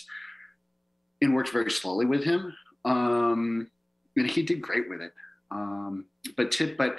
and worked very slowly with him. Um, and he did great with it. Um, but tip, but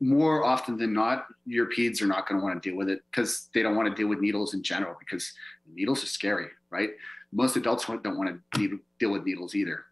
more often than not, your peds are not going to want to deal with it because they don't want to deal with needles in general because needles are scary, right? Most adults don't want to deal with needles either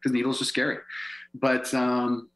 because needles are scary. But um,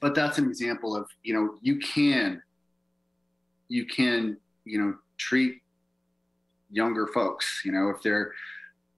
but that's an example of you know you can you can you know treat younger folks. You know if they're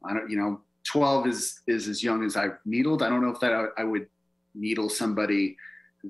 I don't you know 12 is is as young as I've needled. I don't know if that I, I would needle somebody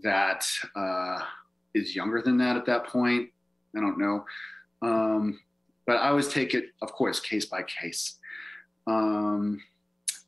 that uh, is younger than that at that point. I don't know. Um, but I always take it, of course, case by case. Um,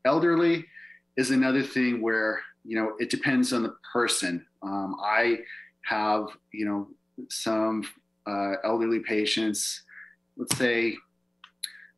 elderly is another thing where, you know, it depends on the person. Um, I have, you know, some uh, elderly patients, let's say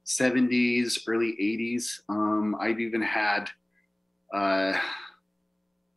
70s, early 80s. Um, I've even had uh,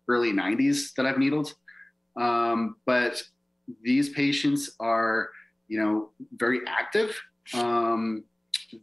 early 90s that I've needled. Um, but these patients are, you know, very active. Um,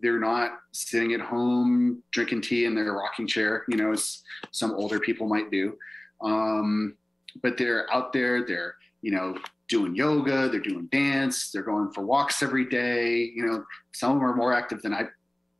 they're not sitting at home drinking tea in their rocking chair, you know, as some older people might do. Um, but they're out there, they're, you know, doing yoga, they're doing dance, they're going for walks every day. You know, some of them are more active than I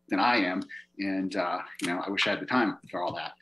than I am, and uh, you know, I wish I had the time for all that.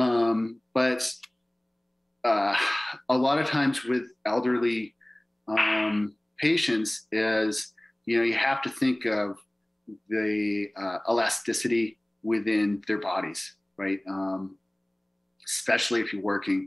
Um, but uh, a lot of times with elderly um, patients is you know you have to think of the uh, elasticity within their bodies right um, especially if you're working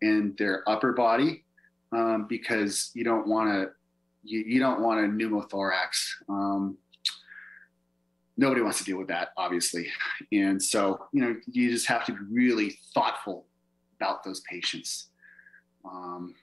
in their upper body um, because you don't want to you, you, don't want a pneumothorax um, nobody wants to deal with that obviously and so you know you just have to be really thoughtful about those patients. Um,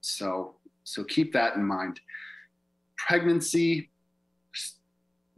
so, so keep that in mind. Pregnancy,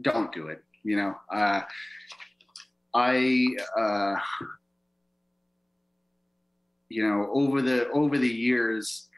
don't do it. You know, uh, I, uh, you know, over the over the years,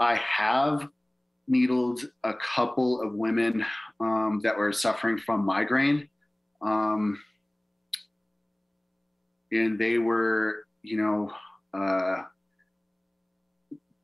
I have needled a couple of women um, that were suffering from migraine. Um, and they were, you know, uh,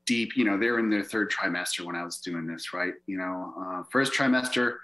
deep. You know, they're in their third trimester when I was doing this, right? You know, uh, first trimester,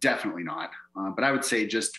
definitely not. Uh, but I would say just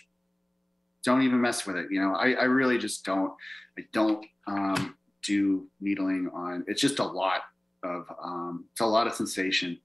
don't even mess with it. You know, I, I really just don't. I don't um, do needling on. It's just a lot of. Um, it's a lot of sensation,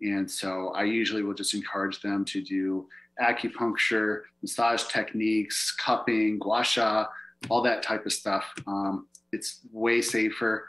and so I usually will just encourage them to do acupuncture, massage techniques, cupping, gua sha, all that type of stuff. Um, it's way safer.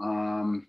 Um,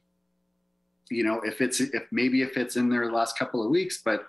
you know, if it's if maybe if it's in there the last couple of weeks, but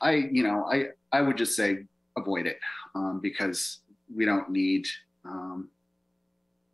I, you know, I I would just say avoid it um, because we don't need um,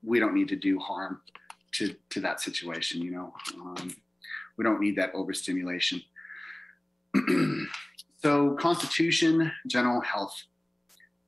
we don't need to do harm to to that situation. You know, um, we don't need that overstimulation. so, constitution, general health.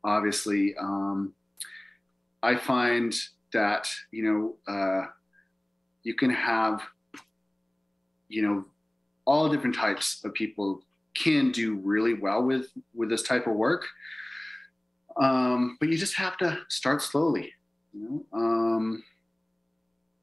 Obviously, um, I find that you know uh, you can have you know all different types of people can do really well with with this type of work. Um, but you just have to start slowly you know? Um,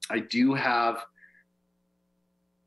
i do have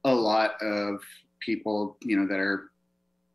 a lot of people you know that are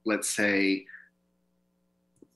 let's say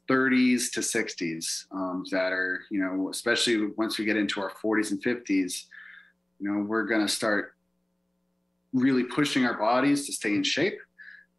30s to 60s um, that are you know especially once we get into our 40s and 50s you know we're going to start really pushing our bodies to stay in shape.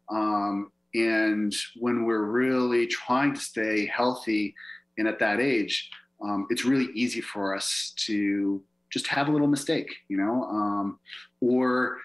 Um, and when we're really trying to stay healthy and at that age um, it's really easy for us to just have a little mistake you know? Um, or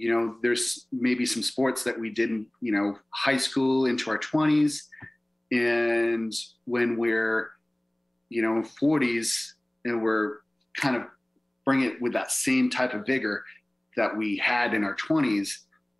you know there's maybe some sports that we did in you know high school into our 20s and when we're you know 40s and we're kind of bring it with that same type of vigor that we had in our 20s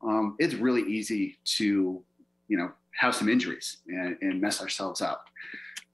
um, it's really easy to you know have some injuries and, and mess ourselves up.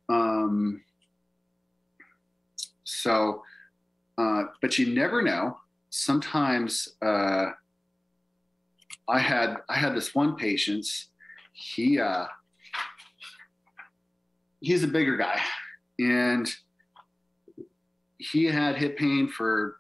Um, so uh, but you never know. Sometimes uh, i had i had this one patient. He uh, he's a bigger guy and he had hip pain for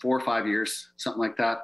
four or five years, something like that.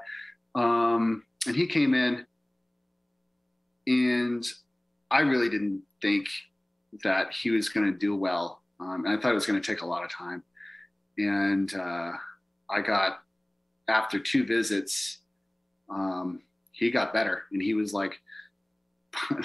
Um, and he came in, and I really didn't think that he was going to do well. Um, and I thought it was going to take a lot of time. And uh, I got, after two visits, um, he got better. And he was like,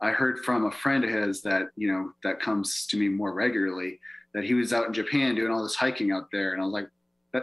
I heard from a friend of his that, you know, that comes to me more regularly that he was out in Japan doing all this hiking out there. And I was like,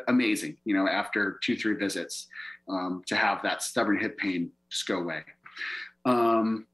amazing, you know, after two, three visits um, to have that stubborn hip pain just go away. Um,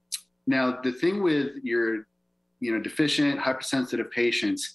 now, the thing with your, you know, deficient, hypersensitive patients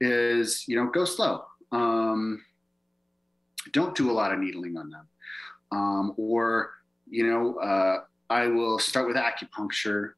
is, you know, go slow. Um, don't do a lot of needling on them. Um, or, you know, uh, I will start with acupuncture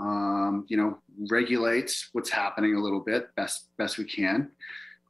um, you know, regulate what's happening a little bit best best we can.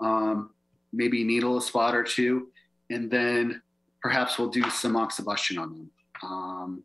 Um, maybe needle a spot or two, and then perhaps we'll do some moxibustion on them, um,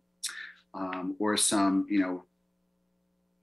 um, or some, you know,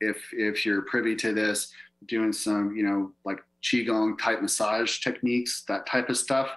if if you're privy to this, doing some, you know, like qigong type massage techniques, that type of stuff.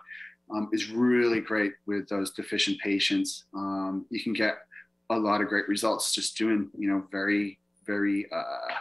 Um, is really great with those deficient patients. Um, you can get a lot of great results just doing, you know, very very, uh,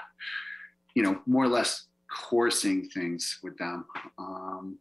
you know, more or less coursing things with them um,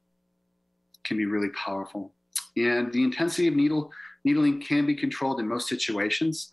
can be really powerful. And the intensity of needle needling can be controlled in most situations.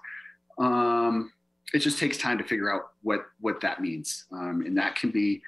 Um, it just takes time to figure out what what that means, um, and that can be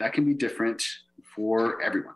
that can be different for everyone.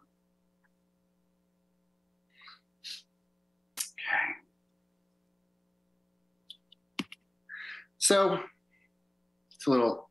Okay. So it's a little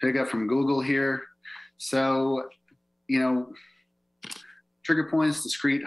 pickup from Google here. So, you know, trigger points, discrete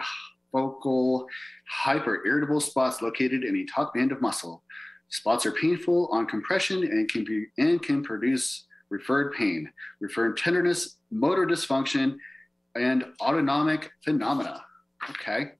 focal hyper irritable spots located in a taut band of muscle. Spots are painful on compression and can be and can produce referred pain, referred tenderness, motor dysfunction, and autonomic phenomena. Okay.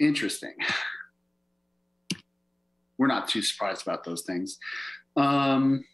Interesting. We're not too surprised about those things. Um,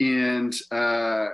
and uh,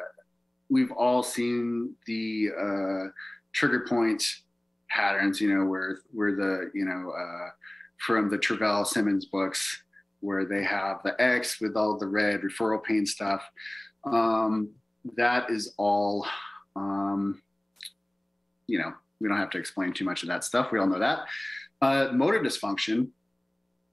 we've all seen the uh, trigger point patterns, you know, where where the you know uh, from the Travell Simons books, where they have the X with all the red referral pain stuff. Um, that is all, um, you know, we don't have to explain too much of that stuff. We all know that. Uh, motor dysfunction,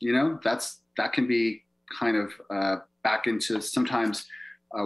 you know, that's that can be kind of uh, back into sometimes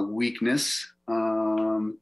weakness. Um,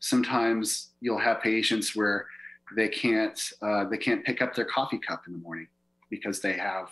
sometimes you'll have patients where they can't uh, they can't pick up their coffee cup in the morning because they have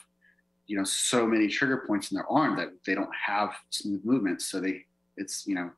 you know so many trigger points in their arm that they don't have smooth movements. So they it's you know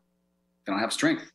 they don't have strength.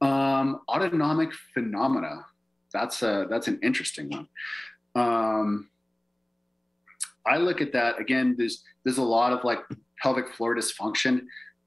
Um, autonomic phenomena. That's a that's an interesting one. Um, i look at that again there's there's a lot of like pelvic floor dysfunction.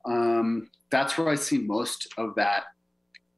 Um, that's where i see most of that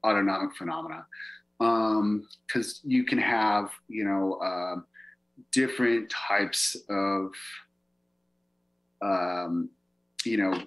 autonomic phenomena. Because um, you can have you know uh, different types of um, you know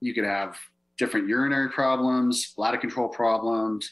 you could have different urinary problems bladder control problems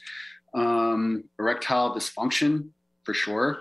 um, erectile dysfunction for sure.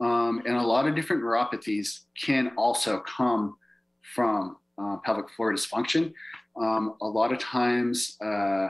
Um, and a lot of different neuropathies can also come from uh, pelvic floor dysfunction. Um, a lot of times uh,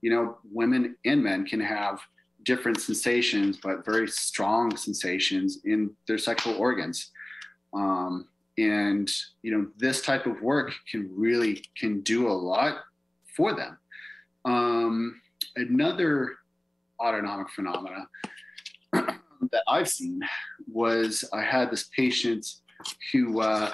you know, women and men can have different sensations, but very strong sensations in their sexual organs. Um, and you know, this type of work can really can do a lot for them. Um, another autonomic phenomena that I've seen was I had this patient who uh,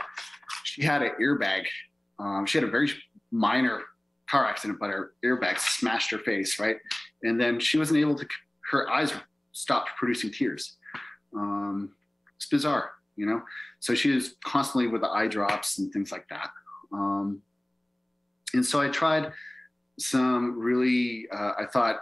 she had an airbag. Um, she had a very minor car accident, but her airbag smashed her face, right? And then she wasn't able to, her eyes stopped producing tears. Um, it's bizarre, you know? So she was constantly with the eye drops and things like that. Um, and so I tried some really, uh, I thought,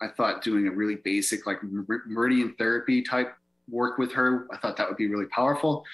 I thought doing a really basic, like meridian therapy type work with her. I thought that would be really powerful.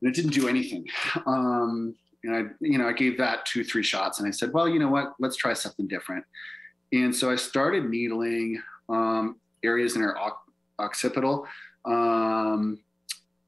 And it didn't do anything. Um, and I, you know, I gave that two, three shots, and I said, well, you know what? Let's try something different. And so I started needling um, areas in her occipital, um,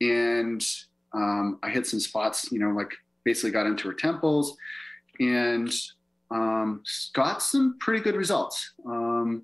and um, I hit some spots, you know, like basically got into her temples, and um, got some pretty good results. Um,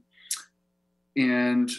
and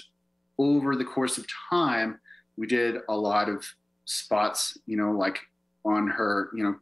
over the course of time, we did a lot of spots, you know, like on her, you know,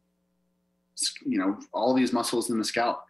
you know, all these muscles in the scalp,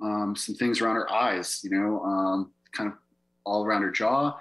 um, some things around her eyes, you know, um, kind of all around her jaw.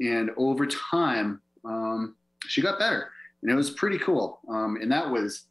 And over time, um, she got better and it was pretty cool. Um, and that was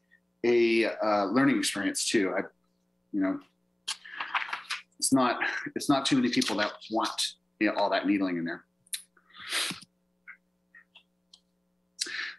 a uh, learning experience too. I, you know, it's not, it's not too many people that want you know, all that needling in there.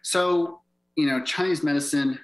So, you know, Chinese medicine,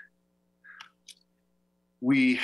we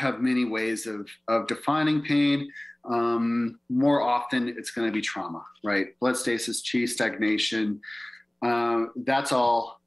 have many ways of, of defining pain. Um, more often, it's going to be trauma, right? Blood stasis, chi stagnation. Uh, that's all,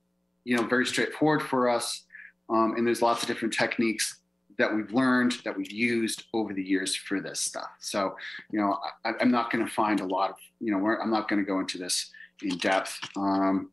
you know, very straightforward for us. Um, and there's lots of different techniques that we've learned that we've used over the years for this stuff. So, you know, I, am not going to find a lot of, you know, I'm not going to go into this in depth. Um,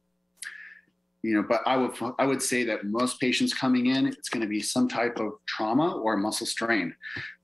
you know but i would i would say that most patients coming in it's going to be some type of trauma or muscle strain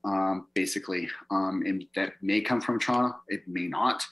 um, basically. Um, and that may come from trauma it may not.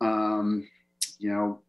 Um, you know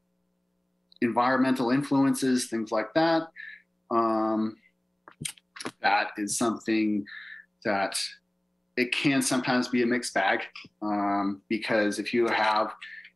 environmental influences things like that um, that is something that it can sometimes be a mixed bag um, because if you have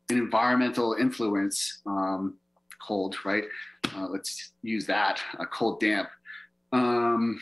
an environmental influence um, cold right uh, let's use that, a cold damp. Um,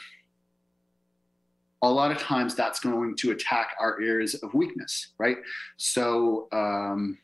a lot of times that's going to attack our areas of weakness, right? So, um,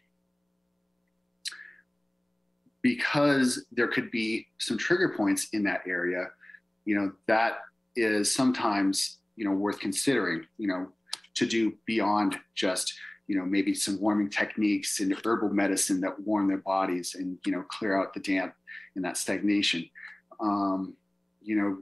because there could be some trigger points in that area, you know, that is sometimes, you know, worth considering, you know, to do beyond just, you know, maybe some warming techniques and herbal medicine that warm their bodies and, you know, clear out the damp and that stagnation. Um, you know,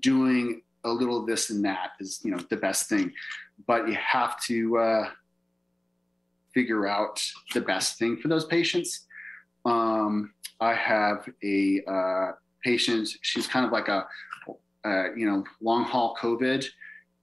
doing a little of this and that is, you know, the best thing. But you have to uh, figure out the best thing for those patients. Um, I have a uh, patient, she's kind of like a, uh, you know, long haul COVID.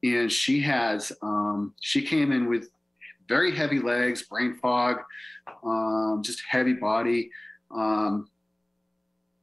And she has, um, she came in with very heavy legs, brain fog, um, just heavy body. Um,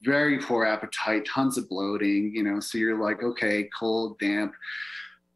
very poor appetite, tons of bloating, you know, so you're like, okay, cold, damp.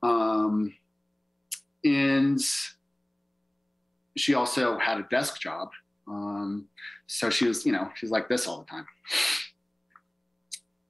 Um, and she also had a desk job. Um, so she was, you know, she's like this all the time.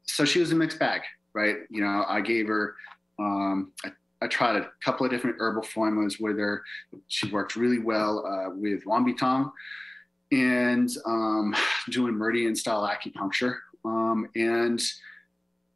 So she was a mixed bag, right? You know, I gave her, um, I, tried a couple of different herbal formulas with her. She worked really well uh, with Juan Bi Tang and um, doing meridian style acupuncture. Um, and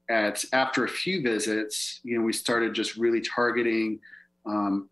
at after a few visits, you know, we started just really targeting um,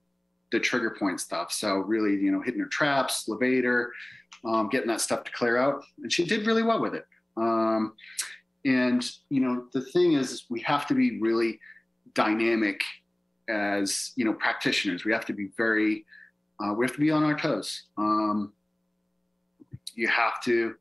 the trigger point stuff. So really, you know, hitting her traps, levator, um, getting that stuff to clear out, and she did really well with it. Um, and you know, the thing is, we have to be really dynamic as you know practitioners. We have to be very, uh, we have to be on our toes. Um, you have to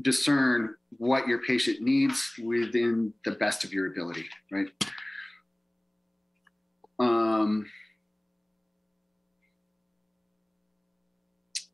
discern what your patient needs within the best of your ability, right? Um,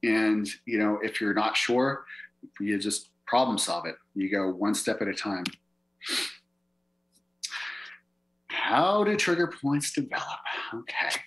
and you know, if you're not sure, you just problem solve it. You go one step at a time. How do trigger points develop? Okay,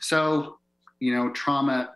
so you know, trauma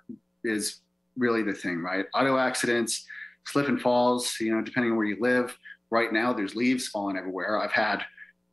is really the thing, right? Auto accidents, slip and falls, you know, depending on where you live. Right now, there's leaves falling everywhere. I've had,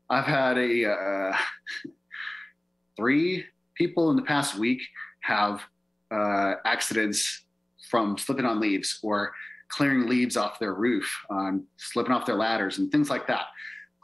I've had a uh, three people in the past week have uh, accidents from slipping on leaves or clearing leaves off their roof, um, slipping off their ladders, and things like that.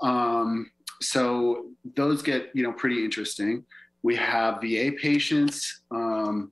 Um, so those get you know pretty interesting. We have VA patients. Um,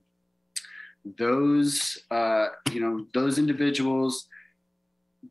those uh, you know those individuals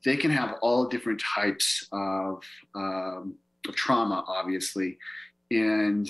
they can have all different types of, um, of trauma obviously and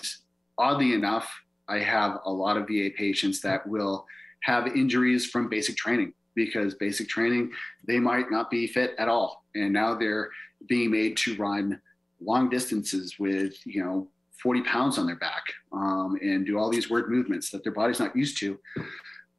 oddly enough i have a lot of va patients that will have injuries from basic training because basic training they might not be fit at all and now they're being made to run long distances with you know 40 pounds on their back um, and do all these weird movements that their body's not used to.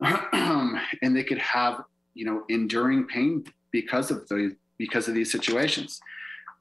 And they could have you know enduring pain because of the because of these situations.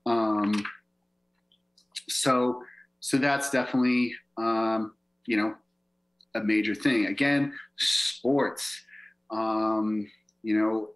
Um, so so that's definitely um, you know a major thing. Again sports um, you know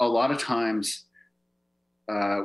a lot of times uh,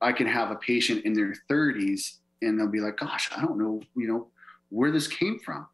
i can have a patient in their 30s and they'll be like gosh i don't know you know where this came from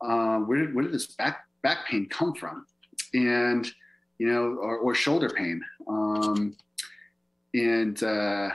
uh, where did where did this back back pain come from? And, you know, or, or shoulder pain. Um, and, uh,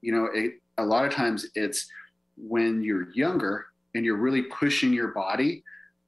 you know, it, a lot of times it's when you're younger and you're really pushing your body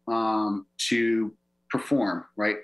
um, to perform, right?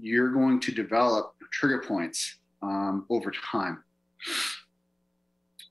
You're going to develop trigger points um, over time.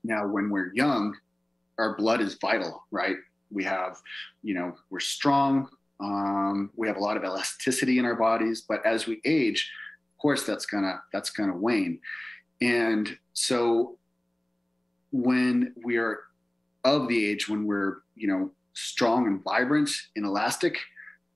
Now, when we're young, our blood is vital, right? We have, you know, we're strong, um, we have a lot of elasticity in our bodies, but as we age, of course, that's gonna that's gonna wane. And so, when we are of the age when we're you know strong and vibrant and elastic,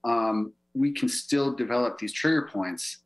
um, we can still develop these trigger points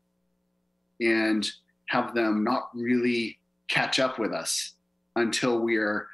and have them not really catch up with us until we are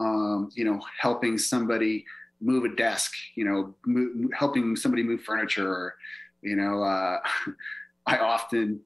um, you know helping somebody move a desk, you know, move, helping somebody move furniture, or, you know, uh, I often,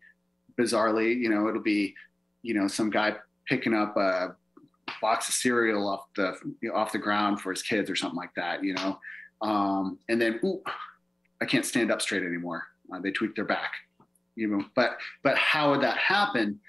bizarrely, you know, it'll be, you know, some guy picking up a box of cereal off the you know, off the ground for his kids or something like that, you know, um, and then ooh, I can't stand up straight anymore. Uh, they tweak their back, you know. But but how would that happen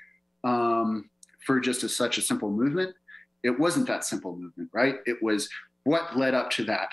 um, for just a, such a simple movement? It wasn't that simple movement, right? It was what led up to that.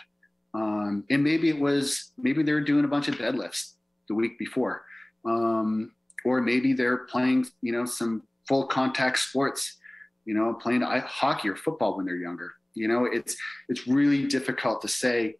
Um, and maybe it was maybe they're doing a bunch of deadlifts the week before, um, or maybe they're playing you know some full contact sports, you know, playing hockey or football when they're younger. You know, it's it's really difficult to say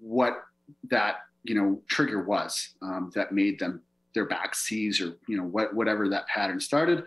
what that you know trigger was um, that made them their back seize or you know what whatever that pattern started.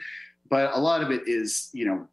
But a lot of it is you know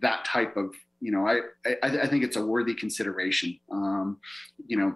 that type of you know, I, I, I think it's a worthy consideration. Um, you know,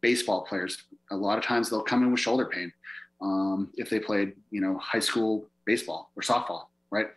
baseball players, a lot of times they'll come in with shoulder pain um, if they played, you know, high school baseball or softball, right?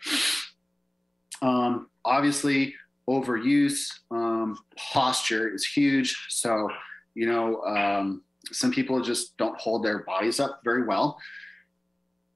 Um, obviously, overuse, um, posture is huge. So, you know, um, some people just don't hold their bodies up very well.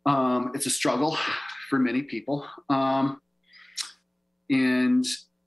Um, it's a struggle for many people. Um, and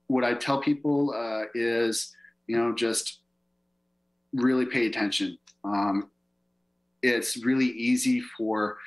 what I tell people uh, is, you know, just really pay attention. Um, it's really easy for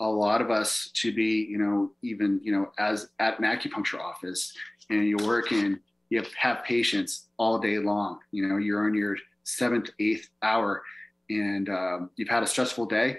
a lot of us to be, you know, even, you know, as at an acupuncture office and you're working, you have, patients all day long. You know, you're on your seventh, eighth hour, and um, you've had a stressful day.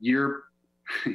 Your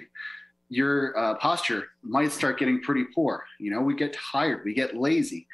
your uh, posture might start getting pretty poor. You know, we get tired, we get lazy.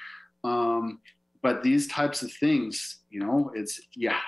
Um, but these types of things, you know, it's yeah,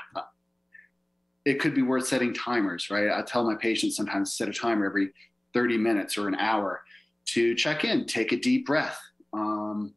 it could be worth setting timers, right? I tell my patients sometimes set a timer every 30 minutes or an hour to check in, take a deep breath, um,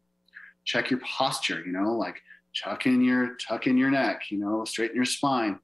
check your posture, you know, like tuck in your tuck in your neck, you know, straighten your spine,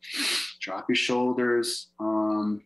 drop your shoulders, um,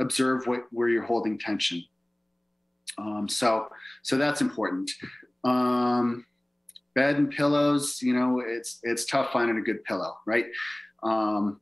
observe what, where you're holding tension. Um, so so that's important. Um, bed and pillows, you know, it's it's tough finding a good pillow, right? Um,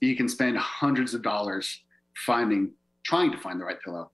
you can spend hundreds of dollars finding trying to find the right pillow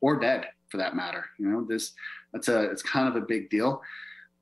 or bed for that matter you know this that's a it's kind of a big deal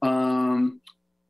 um,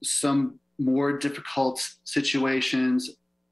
some more difficult situations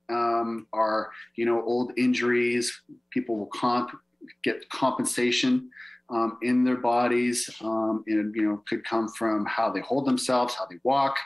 um, are you know old injuries people will comp get compensation um, in their bodies um, and you know could come from how they hold themselves how they walk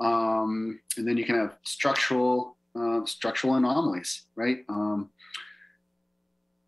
um, and then you can have structural uh, structural anomalies, right? Um,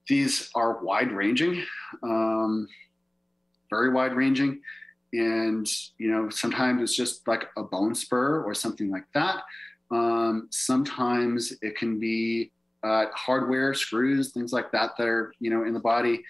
these are wide ranging, um, very wide ranging. And, you know, sometimes it's just like a bone spur or something like that. Um, sometimes it can be uh, hardware, screws, things like that that are, you know, in the body.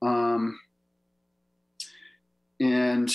Um, and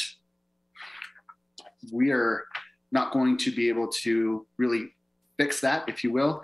we are not going to be able to really fix that, if you will,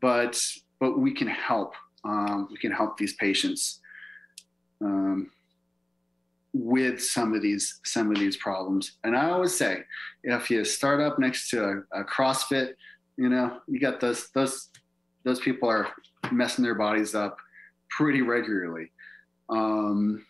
but but we can help. Um, we can help these patients um, with some of these some of these problems. And I always say, if you start up next to a, a CrossFit, you know, you got those those those people are messing their bodies up pretty regularly. Um,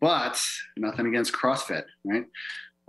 but nothing against CrossFit, right?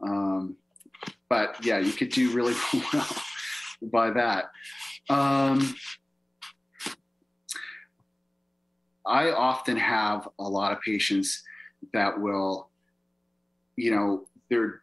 Um, but yeah, you could do really well by that. Um, I often have a lot of patients that will, you know, they're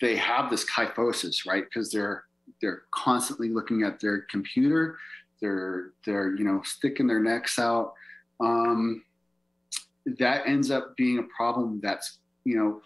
they have this kyphosis, right? Because they're they're constantly looking at their computer, they're they're you know sticking their necks out. Um, that ends up being a problem that's you know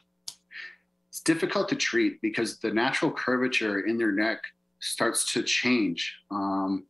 it's difficult to treat because the natural curvature in their neck starts to change um,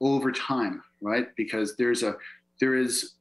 over time, right? Because there's a there is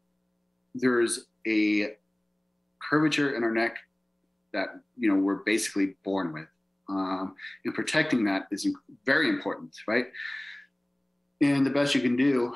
there is a curvature in our neck that you know we're basically born with, um, and protecting that is very important, right? And the best you can do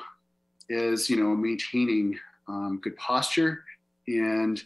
is you know maintaining um, good posture and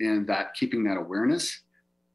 and that keeping that awareness.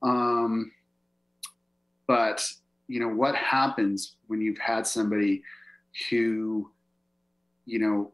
Um, but you know what happens when you've had somebody who you know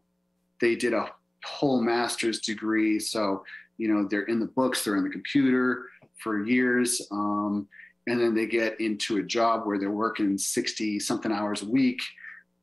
they did a whole master's degree so you know they're in the books they're in the computer for years um, and then they get into a job where they're working 60 something hours a week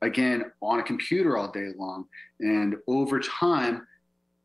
again on a computer all day long and over time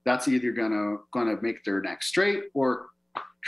that's either gonna gonna make their neck straight or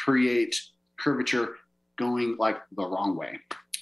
create curvature going like the wrong way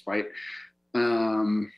right? Um,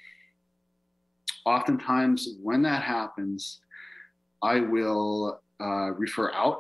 oftentimes, when that happens, I will uh, refer out.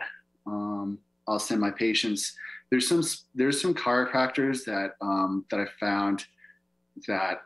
Um, I'll send my patients. There's some there's some chiropractors that um, that I found that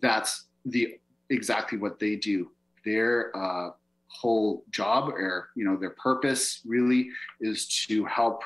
that's the exactly what they do. Their uh, whole job or you know their purpose really is to help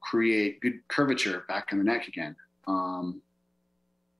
create good curvature back in the neck again. Um,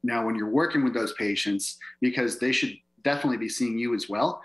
now, when you're working with those patients, because they should definitely be seeing you as well,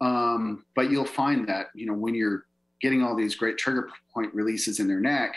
um, but you'll find that you know when you're getting all these great trigger point releases in their neck,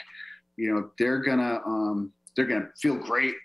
you know they're gonna um, they're gonna feel great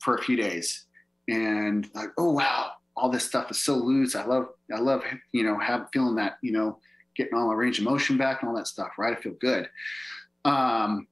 for a few days, and like oh wow, all this stuff is so loose. I love I love you know have feeling that you know getting all my range of motion back and all that stuff, right? I feel good. Um,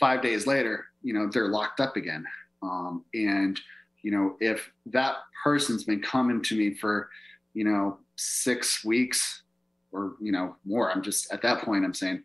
five days later, you know, they're locked up again. Um, and, you know, if that person's been coming to me for, you know, six weeks or, you know, more, I'm just at that point, I'm saying,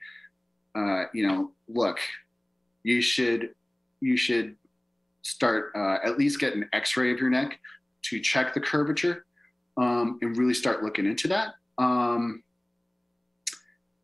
uh, you know, look, you should, you should start uh, at least get an x-ray of your neck to check the curvature um, and really start looking into that. Um,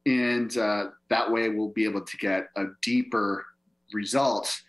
and uh, that way we'll be able to get a deeper result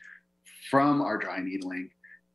from our dry needling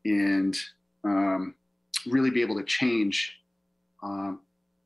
and um, really be able to change um,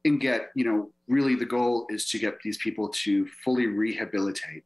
and get, you know, really the goal is to get these people to fully rehabilitate.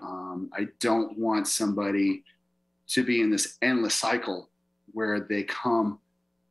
Um, I don't want somebody to be in this endless cycle where they come,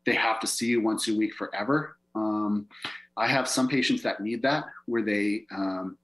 they have to see you once a week forever. Um, I have some patients that need that where they um,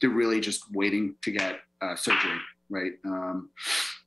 they're really just waiting to get uh, surgery, right? Um,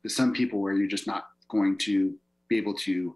there's some people where you're just not going to be able to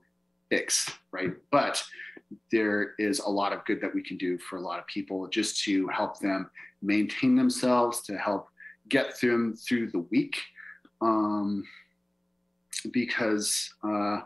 fix, right? But there is a lot of good that we can do for a lot of people just to help them maintain themselves, to help get them through the week. Um, because uh,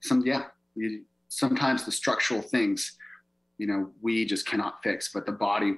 some, yeah, we, sometimes the structural things, you know, we just cannot fix, but the body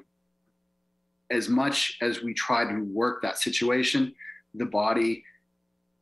as much as we try to work that situation, the body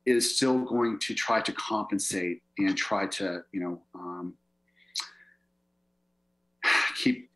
is still going to try to compensate and try to, you know, um,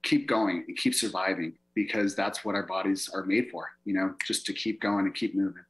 keep going and keep surviving because that's what our bodies are made for. You know, just to keep going and keep moving.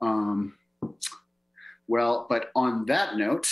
Um, well, but on that note,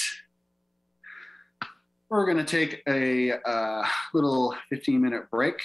we're going to take a uh, little 15 minute break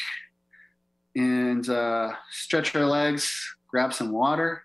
and uh, stretch our legs, grab some water,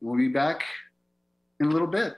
and we'll be back in a little bit.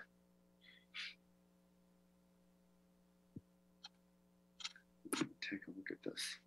Take a look at this.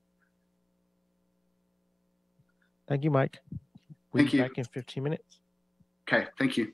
Thank you, Mike. We'll Thank be you. back in 15 minutes. Okay, thank you.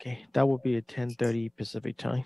Okay, that will be at 10:30 Pacific time.